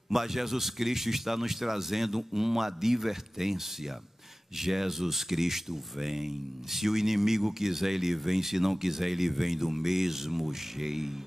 Mas Jesus Cristo está nos trazendo uma advertência. Jesus Cristo vem. Se o inimigo quiser, ele vem. Se não quiser, ele vem do mesmo jeito.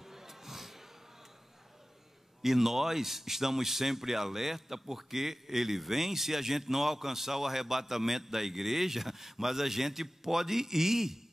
E nós estamos sempre alerta porque ele vem se a gente não alcançar o arrebatamento da igreja, mas a gente pode ir.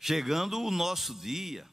Chegando o nosso dia.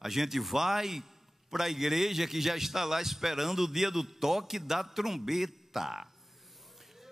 A gente vai para a igreja que já está lá esperando o dia do toque da trombeta.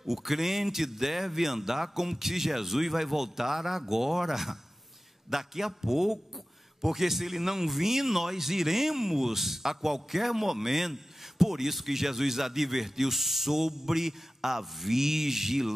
O crente deve andar como que Jesus vai voltar agora, daqui a pouco, porque se ele não vir, nós iremos a qualquer momento. Por isso que Jesus advertiu sobre a vigilância.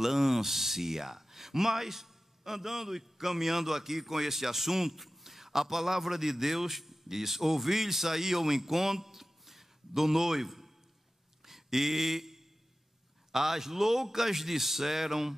Mas, andando e caminhando aqui com esse assunto, a palavra de Deus Diz: Ouvi sair ao encontro do noivo, e as loucas disseram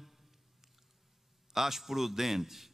às prudentes: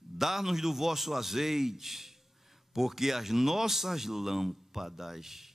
Dá-nos do vosso azeite, porque as nossas lâmpadas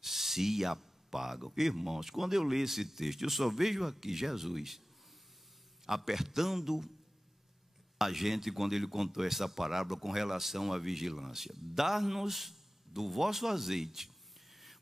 se apagam. Irmãos, quando eu leio esse texto, eu só vejo aqui Jesus apertando a gente quando ele contou essa parábola com relação à vigilância. Dar-nos do vosso azeite,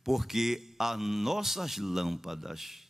porque as nossas lâmpadas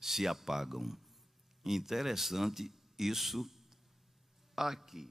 se apagam. Interessante isso aqui.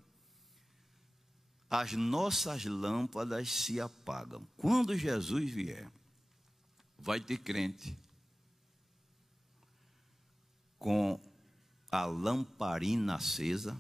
As nossas lâmpadas se apagam. Quando Jesus vier, vai ter crente com a lamparina acesa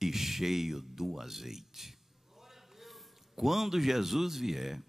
e cheio do azeite. Quando Jesus vier,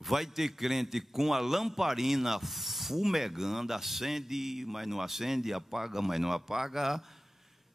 vai ter crente com a lamparina fumegando, acende, mas não acende, apaga, mas não apaga,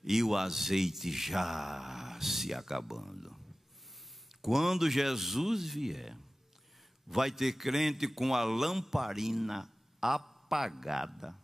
e o azeite já se acabando. Quando Jesus vier, vai ter crente com a lamparina apagada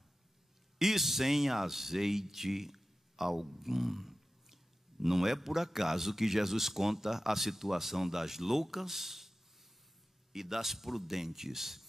e sem azeite algum. Não é por acaso que Jesus conta a situação das loucas e das prudentes.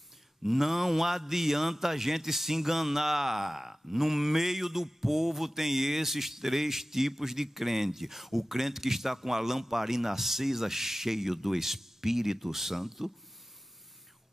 Não adianta a gente se enganar. No meio do povo tem esses três tipos de crente: o crente que está com a lamparina acesa, cheio do Espírito Santo.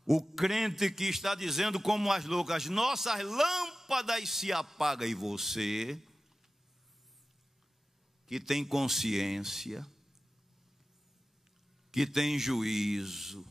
O crente que está dizendo, como as loucas, nossas lâmpadas se apagam, e você, que tem consciência, que tem juízo,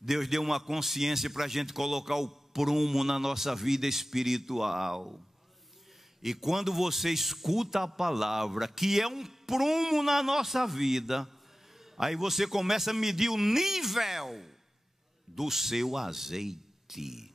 Deus deu uma consciência para a gente colocar o prumo na nossa vida espiritual. E quando você escuta a palavra, que é um prumo na nossa vida, aí você começa a medir o nível do seu azeite.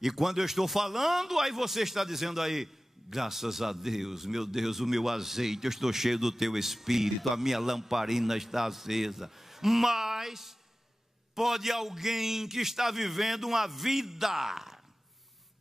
E quando eu estou falando, aí você está dizendo aí, graças a Deus, meu Deus, o meu azeite, eu estou cheio do teu espírito, a minha lamparina está acesa. Mas pode alguém que está vivendo uma vida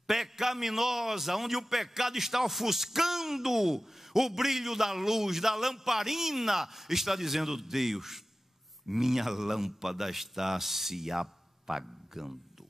pecaminosa, onde o pecado está ofuscando o brilho da luz, da lamparina, está dizendo: Deus, minha lâmpada está se apagando,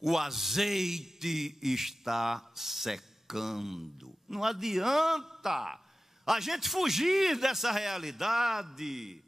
o azeite está secando. Não adianta a gente fugir dessa realidade.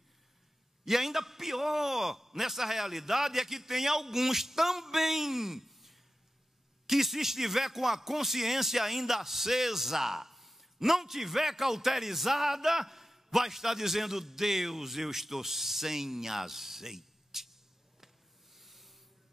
E ainda pior nessa realidade é que tem alguns também que, se estiver com a consciência ainda acesa, não tiver cauterizada, vai estar dizendo: Deus, eu estou sem azeite.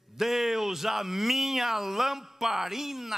Deus, a minha lamparina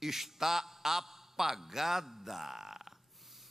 está apagada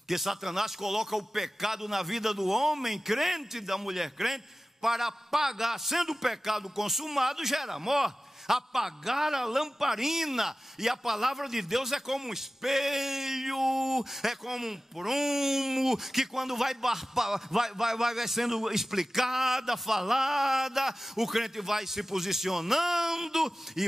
que Satanás coloca o pecado na vida do homem crente, da mulher crente, para apagar, sendo o pecado consumado, gera morte. Apagar a lamparina, e a palavra de Deus é como um espelho, é como um prumo, que quando vai, vai, vai, vai sendo explicada, falada, o crente vai se posicionando e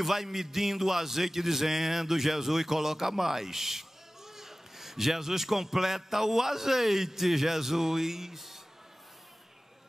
vai medindo o azeite, dizendo: Jesus, coloca mais. Jesus completa o azeite, Jesus.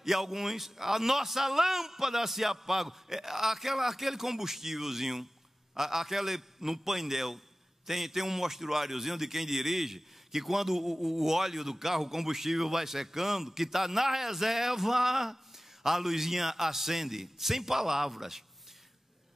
E alguns, a nossa lâmpada se apaga. É, aquela, aquele combustívelzinho, aquele no painel, tem, tem um mostruáriozinho de quem dirige, que quando o, o óleo do carro, o combustível vai secando, que está na reserva, a luzinha acende, sem palavras.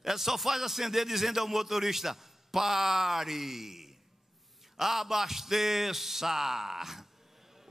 É só faz acender dizendo ao motorista: pare abasteça.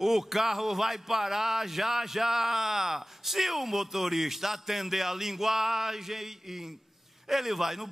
O carro vai parar já já. Se o motorista atender a linguagem, ele vai no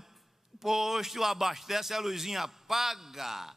posto, abastece, a luzinha apaga.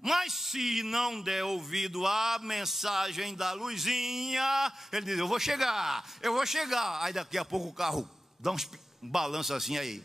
Mas se não der ouvido à mensagem da luzinha, ele diz: Eu vou chegar, eu vou chegar. Aí daqui a pouco o carro dá uns, um balanço assim aí.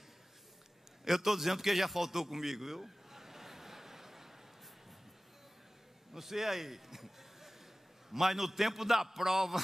Eu estou dizendo porque já faltou comigo, viu? Não sei aí. Mas no tempo da prova,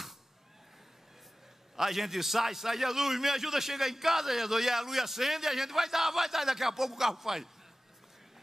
a gente sai, sai, Jesus, me ajuda a chegar em casa, Jesus. E a luz acende e a gente vai dar, vai dar. Daqui a pouco o carro faz.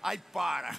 Aí para.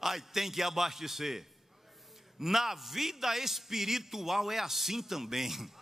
Aí tem que abastecer. Na vida espiritual é assim também.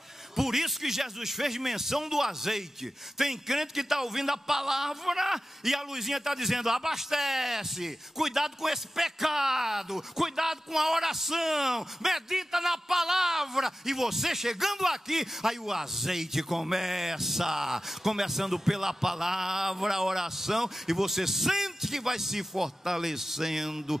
Por isso que Jesus fez menção do azeite. Tem crente que está ouvindo a palavra e a luzinha está dizendo: abastece, cuidado com esse pecado, cuidado com a oração, medita na palavra. E você chegando aqui, aí o azeite começa, começando pela palavra, a oração, e você sente que vai se fortalecendo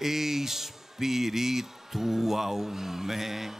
espiritualmente.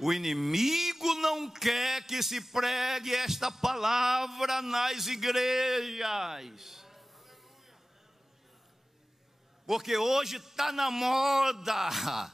O inimigo não quer que se pregue esta palavra nas igrejas. Porque hoje está na moda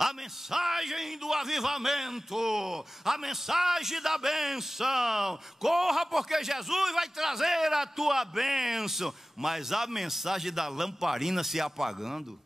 a mensagem do avivamento, a mensagem da bênção. Corra, porque Jesus vai trazer a tua bênção. Mas a mensagem da lamparina se apagando.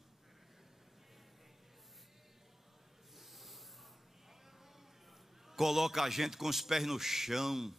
Coloca a gente com os pés no chão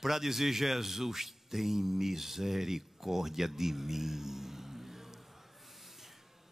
para dizer: Jesus, tem misericórdia de mim.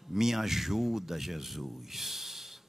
Me ajuda, Jesus.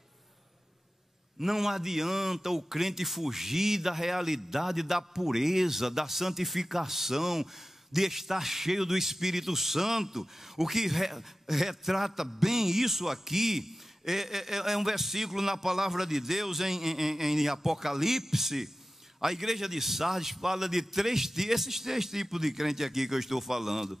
Não adianta o crente fugir da realidade da pureza, da santificação, de estar cheio do Espírito Santo. O que re, retrata bem isso aqui é, é, é, um versículo na palavra de Deus em, em, em Apocalipse. A igreja de Sardes fala de três, esses três tipos de crente aqui que eu estou falando.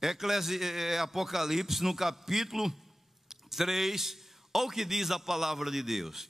Eclesi, é, é, Apocalipse, no capítulo 3, olha o que diz a palavra de Deus.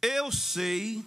Eu sei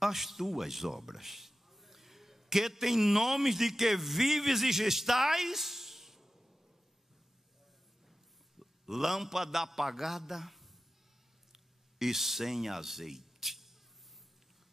as tuas obras, que tem nomes de que vives e gestais, lâmpada apagada e sem azeite.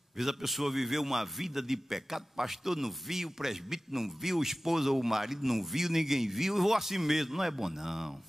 Às vezes a pessoa viveu uma vida de pecado, pastor não viu, presbítero não viu, o esposo ou marido não viu, ninguém viu, eu vou assim mesmo. Não é bom, não.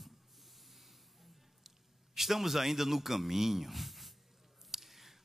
Estamos ainda no caminho,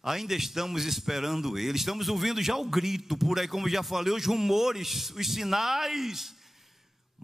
ainda estamos esperando Ele, estamos ouvindo já o grito por aí, como já falei, os rumores, os sinais.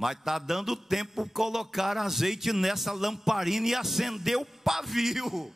Mas está dando tempo colocar azeite nessa lamparina e acender o pavio.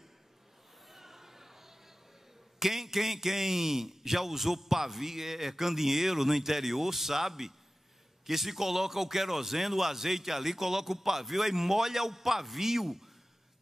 Quem, quem, quem já usou pavio, é, é no interior, sabe que se coloca o querosene, o azeite ali, coloca o pavio, aí molha o pavio.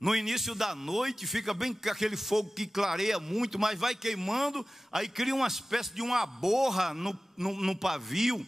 No início da noite fica bem aquele fogo que clareia muito, mas vai queimando, aí cria uma espécie de uma borra no, no, no pavio.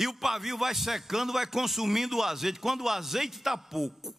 E o pavio vai secando, vai consumindo o azeite. Quando o azeite está pouco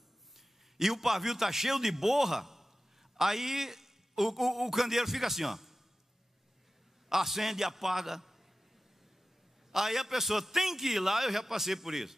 e o pavio está cheio de borra, aí o, o, o candeeiro fica assim, ó. Acende, apaga. Aí a pessoa tem que ir lá, eu já passei por isso.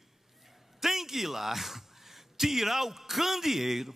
Tem que ir lá, tirar o candeeiro,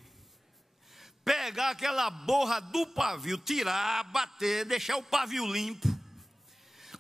pegar aquela borra do pavio, tirar, bater, deixar o pavio limpo,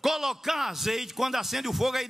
colocar azeite, quando acende o fogo, aí.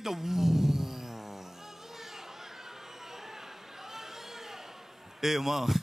Irmão,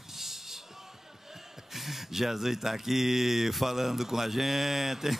Jesus está aqui falando com a gente.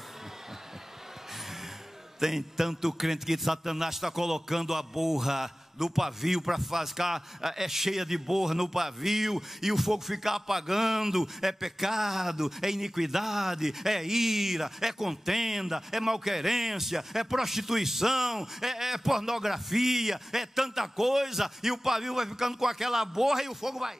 Tem tanto crente que Satanás está colocando a borra do pavio para ficar é cheia de borra no pavio e o fogo ficar apagando, é pecado, é iniquidade, é ira, é contenda, é malquerência, é prostituição, é, é pornografia, é tanta coisa, e o pavio vai ficando com aquela borra e o fogo vai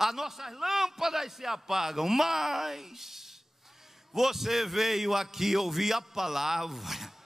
as nossas lâmpadas se apagam, mas você veio aqui ouvir a palavra.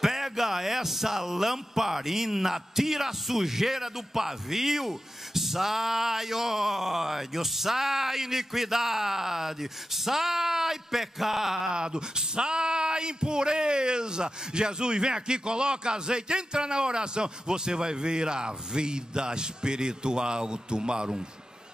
Pega essa lamparina, tira a sujeira do pavio, sai ódio, sai iniquidade, sai pecado, sai impureza. Jesus vem aqui, coloca azeite, entra na oração, você vai ver a vida espiritual tomar um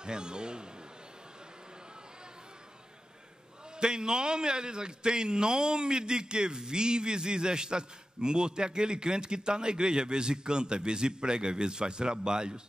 renovo. Tem nome, tem nome de que vives e estás morto. É aquele crente que está na igreja, às vezes canta, às vezes prega, às vezes faz trabalhos.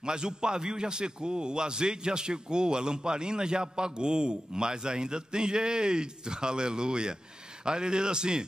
Mas o pavio já secou, o azeite já secou, a lamparina já apagou, mas ainda tem jeito, aleluia. Aí ele diz assim: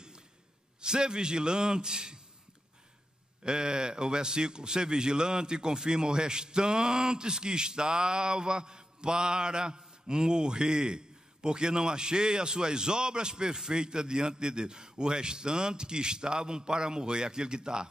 ser vigilante, é, o versículo, ser vigilante, confirma os restantes que estava para morrer, porque não achei as suas obras perfeitas diante de Deus. O restante que estavam para morrer, aquele que está.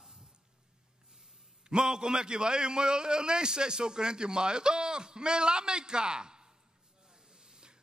Irmão, como é que vai? Irmão, eu, eu nem sei se sou crente mais, eu estou meio lá, meio cá.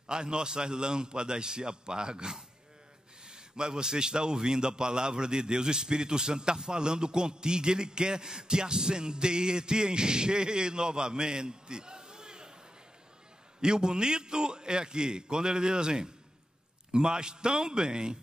As nossas lâmpadas se apagam mas você está ouvindo a palavra de Deus, o Espírito Santo está falando contigo, ele quer te acender, te encher novamente. E o bonito é aqui, quando ele diz assim: Mas também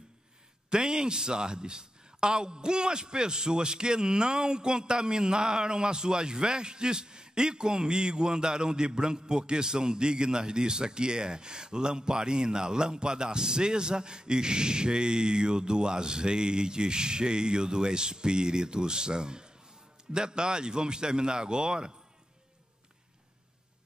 tem em Sardes algumas pessoas que não contaminaram as suas vestes e comigo andarão de branco, porque são dignas disso. Aqui é lamparina, lâmpada acesa e cheio do azeite, cheio do Espírito Santo. Detalhe, vamos terminar agora.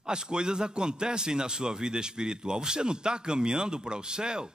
As coisas acontecem na sua vida espiritual. Você não está caminhando para o céu,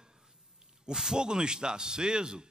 o fogo não está aceso,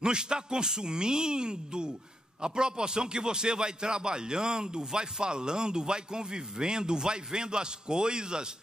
não está consumindo a proporção que você vai trabalhando, vai falando, vai convivendo, vai vendo as coisas,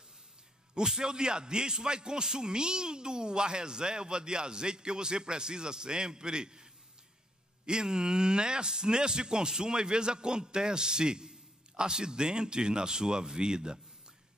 o seu dia a dia, isso vai consumindo a reserva de azeite que você precisa sempre. E nesse, nesse consumo, às vezes acontece acidentes na sua vida.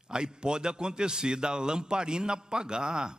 Aí pode acontecer da lamparina apagar,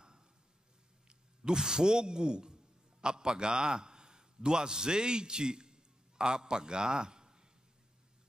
do fogo apagar, do azeite a apagar.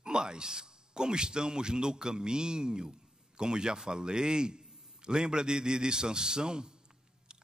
Mas, como estamos no caminho, como já falei, lembra de, de, de Sansão,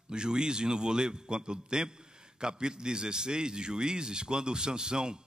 no Juízes, não vou ler quanto tempo, capítulo 16 de Juízes, quando Sansão,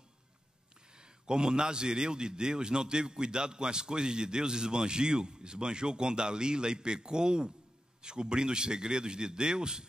como nazireu de Deus, não teve cuidado com as coisas de Deus, esbanjou, esbanjou com Dalila e pecou, descobrindo os segredos de Deus.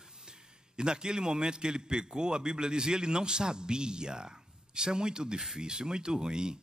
E naquele momento que ele pecou, a Bíblia diz, ele não sabia. Isso é muito difícil, muito ruim.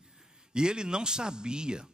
E ele não sabia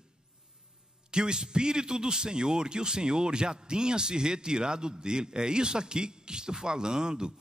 que o Espírito do Senhor, que o Senhor já tinha se retirado dele. É isso aqui que estou falando.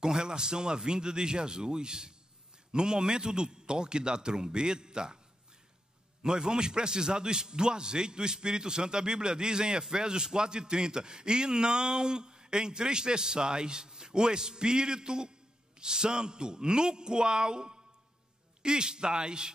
Com relação à vinda de Jesus. No momento do toque da trombeta, nós vamos precisar do, do azeite do Espírito Santo. A Bíblia diz em Efésios 4,30: E não entristeçais o Espírito Santo, no qual estáis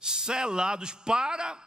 selados para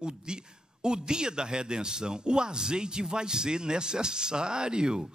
o dia, o dia da redenção. O azeite vai ser necessário.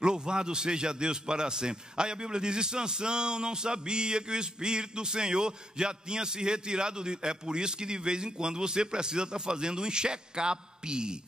Louvado seja Deus para sempre. Aí a Bíblia diz: e Sansão não sabia que o Espírito do Senhor já tinha se retirado. De... É por isso que de vez em quando você precisa estar fazendo um check-up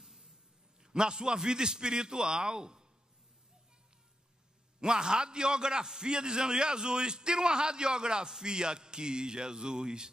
na sua vida espiritual uma radiografia dizendo: Jesus, tira uma radiografia aqui, Jesus.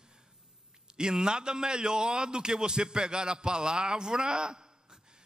E nada melhor do que você pegar a palavra,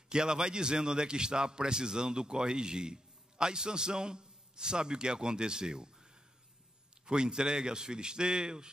que ela vai dizendo onde é que está precisando corrigir. Aí Sansão sabe o que aconteceu. Foi entregue aos filisteus,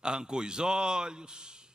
arrancou os olhos,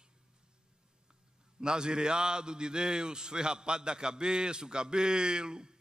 nazireado de Deus, foi rapado da cabeça, o cabelo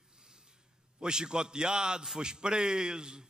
foi chicoteado, foi preso.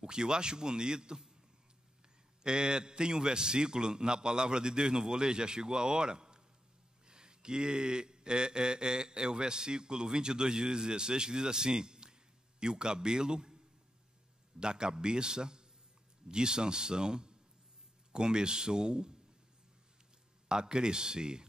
O que eu acho bonito é, tem um versículo na palavra de Deus, não vou ler, já chegou a hora, que é, é, é, é o versículo 22 de 16, que diz assim: E o cabelo da cabeça de Sansão começou a crescer.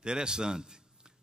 Interessante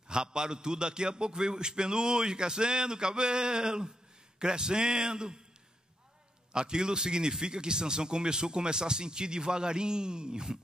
raparam tudo, daqui a pouco veio os penugem crescendo, o cabelo crescendo. Aquilo significa que Sansão começou a começar a sentir devagarinho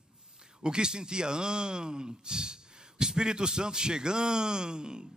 o que sentia antes. O Espírito Santo chegando.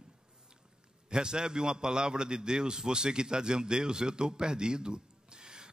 Recebe uma palavra de Deus, você que está dizendo, Deus, eu estou perdido.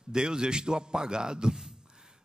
Deus, eu estou apagado.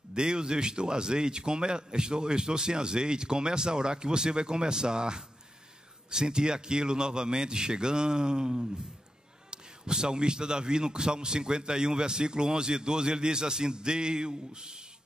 Deus, eu estou azeite, come, estou, eu estou sem azeite. Começa a orar que você vai começar Senti aquilo novamente chegando. O salmista Davi, no Salmo 51, versículo 11 e 12, ele diz assim: Deus,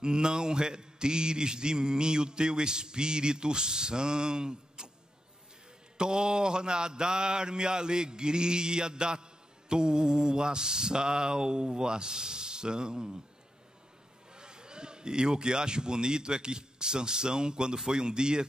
não retires de mim o teu Espírito Santo, torna a dar-me a alegria da tua salvação. E o que acho bonito é que Sansão, quando foi um dia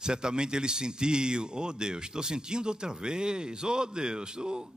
certamente ele sentiu, oh Deus, estou sentindo outra vez, oh Deus, oh.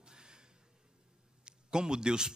como Deus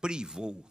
privou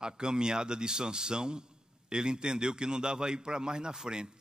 a caminhada de Sansão, ele entendeu que não dava ir para mais na frente.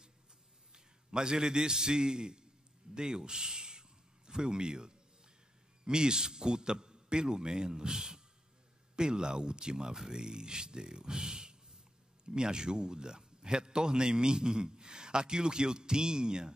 Mas ele disse: Deus, foi humilde, me escuta pelo menos pela última vez, Deus, me ajuda retorna em mim aquilo que eu tinha,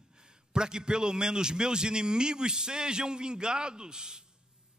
para que pelo menos meus inimigos sejam vingados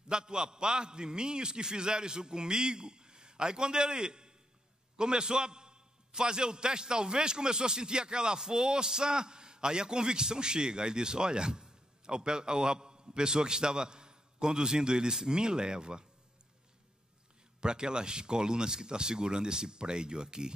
da tua parte, de mim, os que fizeram isso comigo. Aí quando ele começou a fazer o teste, talvez começou a sentir aquela força, aí a convicção chega. Aí ele disse: Olha, a pessoa que estava conduzindo ele disse: Me leva para aquelas colunas que está segurando esse prédio aqui.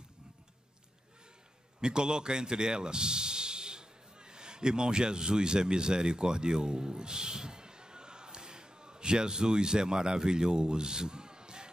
Me coloca entre elas. Irmão, Jesus é misericordioso. Jesus é maravilhoso.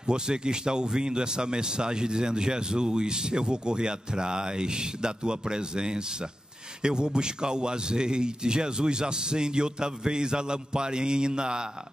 Você que está ouvindo essa mensagem dizendo: Jesus, eu vou correr atrás da tua presença. Eu vou buscar o azeite. Jesus acende outra vez a lamparina.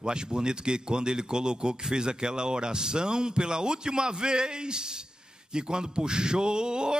Eu acho bonito que quando ele colocou que fez aquela oração pela última vez, que quando puxou,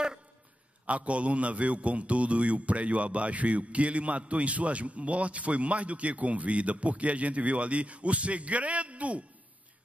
a coluna veio com tudo e o prédio abaixo, e o que ele matou em suas mortes foi mais do que com vida, porque a gente viu ali o segredo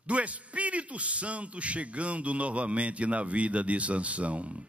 do Espírito Santo chegando novamente na vida de Sansão.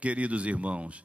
Queridos irmãos,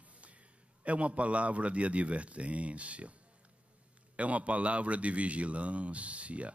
é uma palavra de advertência, é uma palavra de vigilância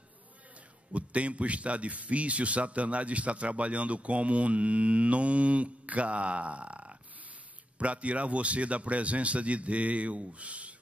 o tempo está difícil, Satanás está trabalhando como nunca para tirar você da presença de Deus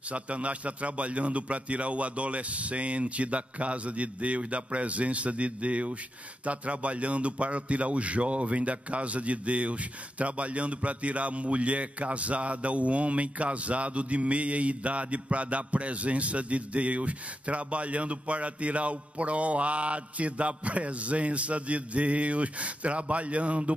Satanás está trabalhando para tirar o adolescente da casa de Deus, da presença de Deus. Está trabalhando para tirar o jovem da casa de Deus. Trabalhando para tirar a mulher casada, o homem casado de meia idade para dar presença de Deus. Trabalhando para tirar o proate da presença de Deus. Trabalhando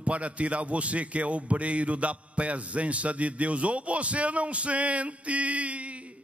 para tirar você que é obreiro da presença de Deus. Ou você não sente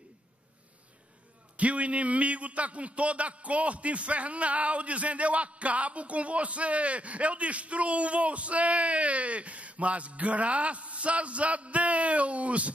que o inimigo está com toda a corte infernal, dizendo: Eu acabo com você, eu destruo você. Mas graças a Deus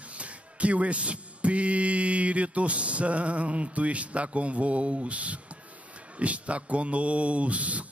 que o Espírito Santo está convosco, está conosco.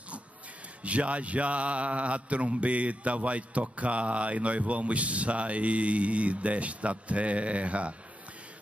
Já já a trombeta vai tocar e nós vamos sair desta terra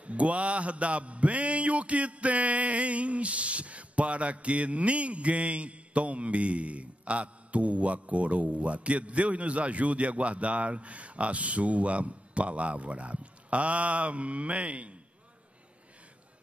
guarda bem o que tens, para que ninguém tome a tua coroa. Que Deus nos ajude a guardar a sua palavra. Amém.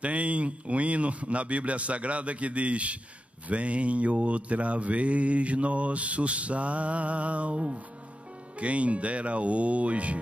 Tem um hino na Bíblia Sagrada que diz: Vem outra vez nosso sal, quem dera hoje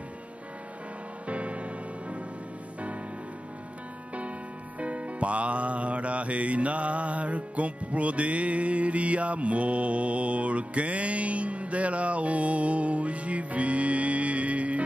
para reinar com poder e amor. Quem dera hoje vir,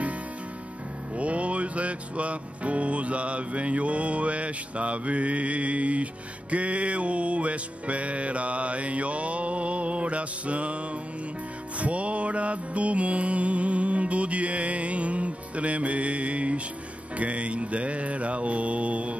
pois é sua coisa venho esta vez, que o espera em oração, fora do mundo de entremês. Quem dera hoje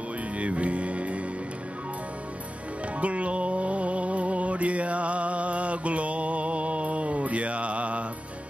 Glória, glória,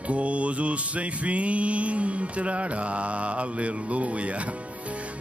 gozo sem fim trará, aleluia.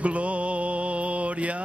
Glória,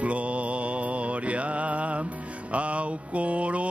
glória ao coroal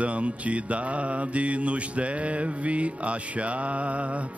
santidade nos deve achar,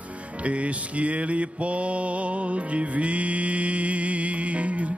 eis que Ele pode vir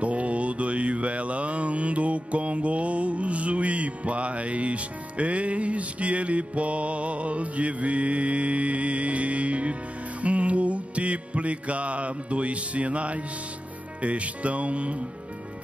todos velando com gozo e paz, eis que ele pode vir. Multiplicados sinais estão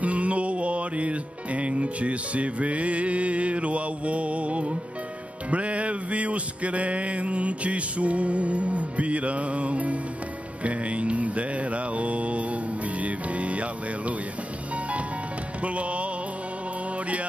no Oriente se ver o alvor, breve os crentes subirão. Quem dera hoje vi, aleluia. Glória,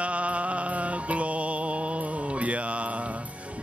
glória,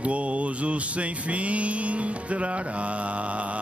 gozo sem fim trará.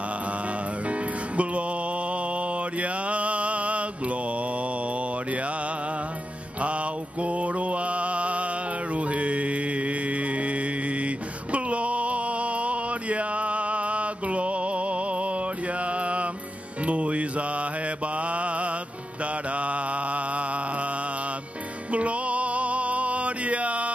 Glória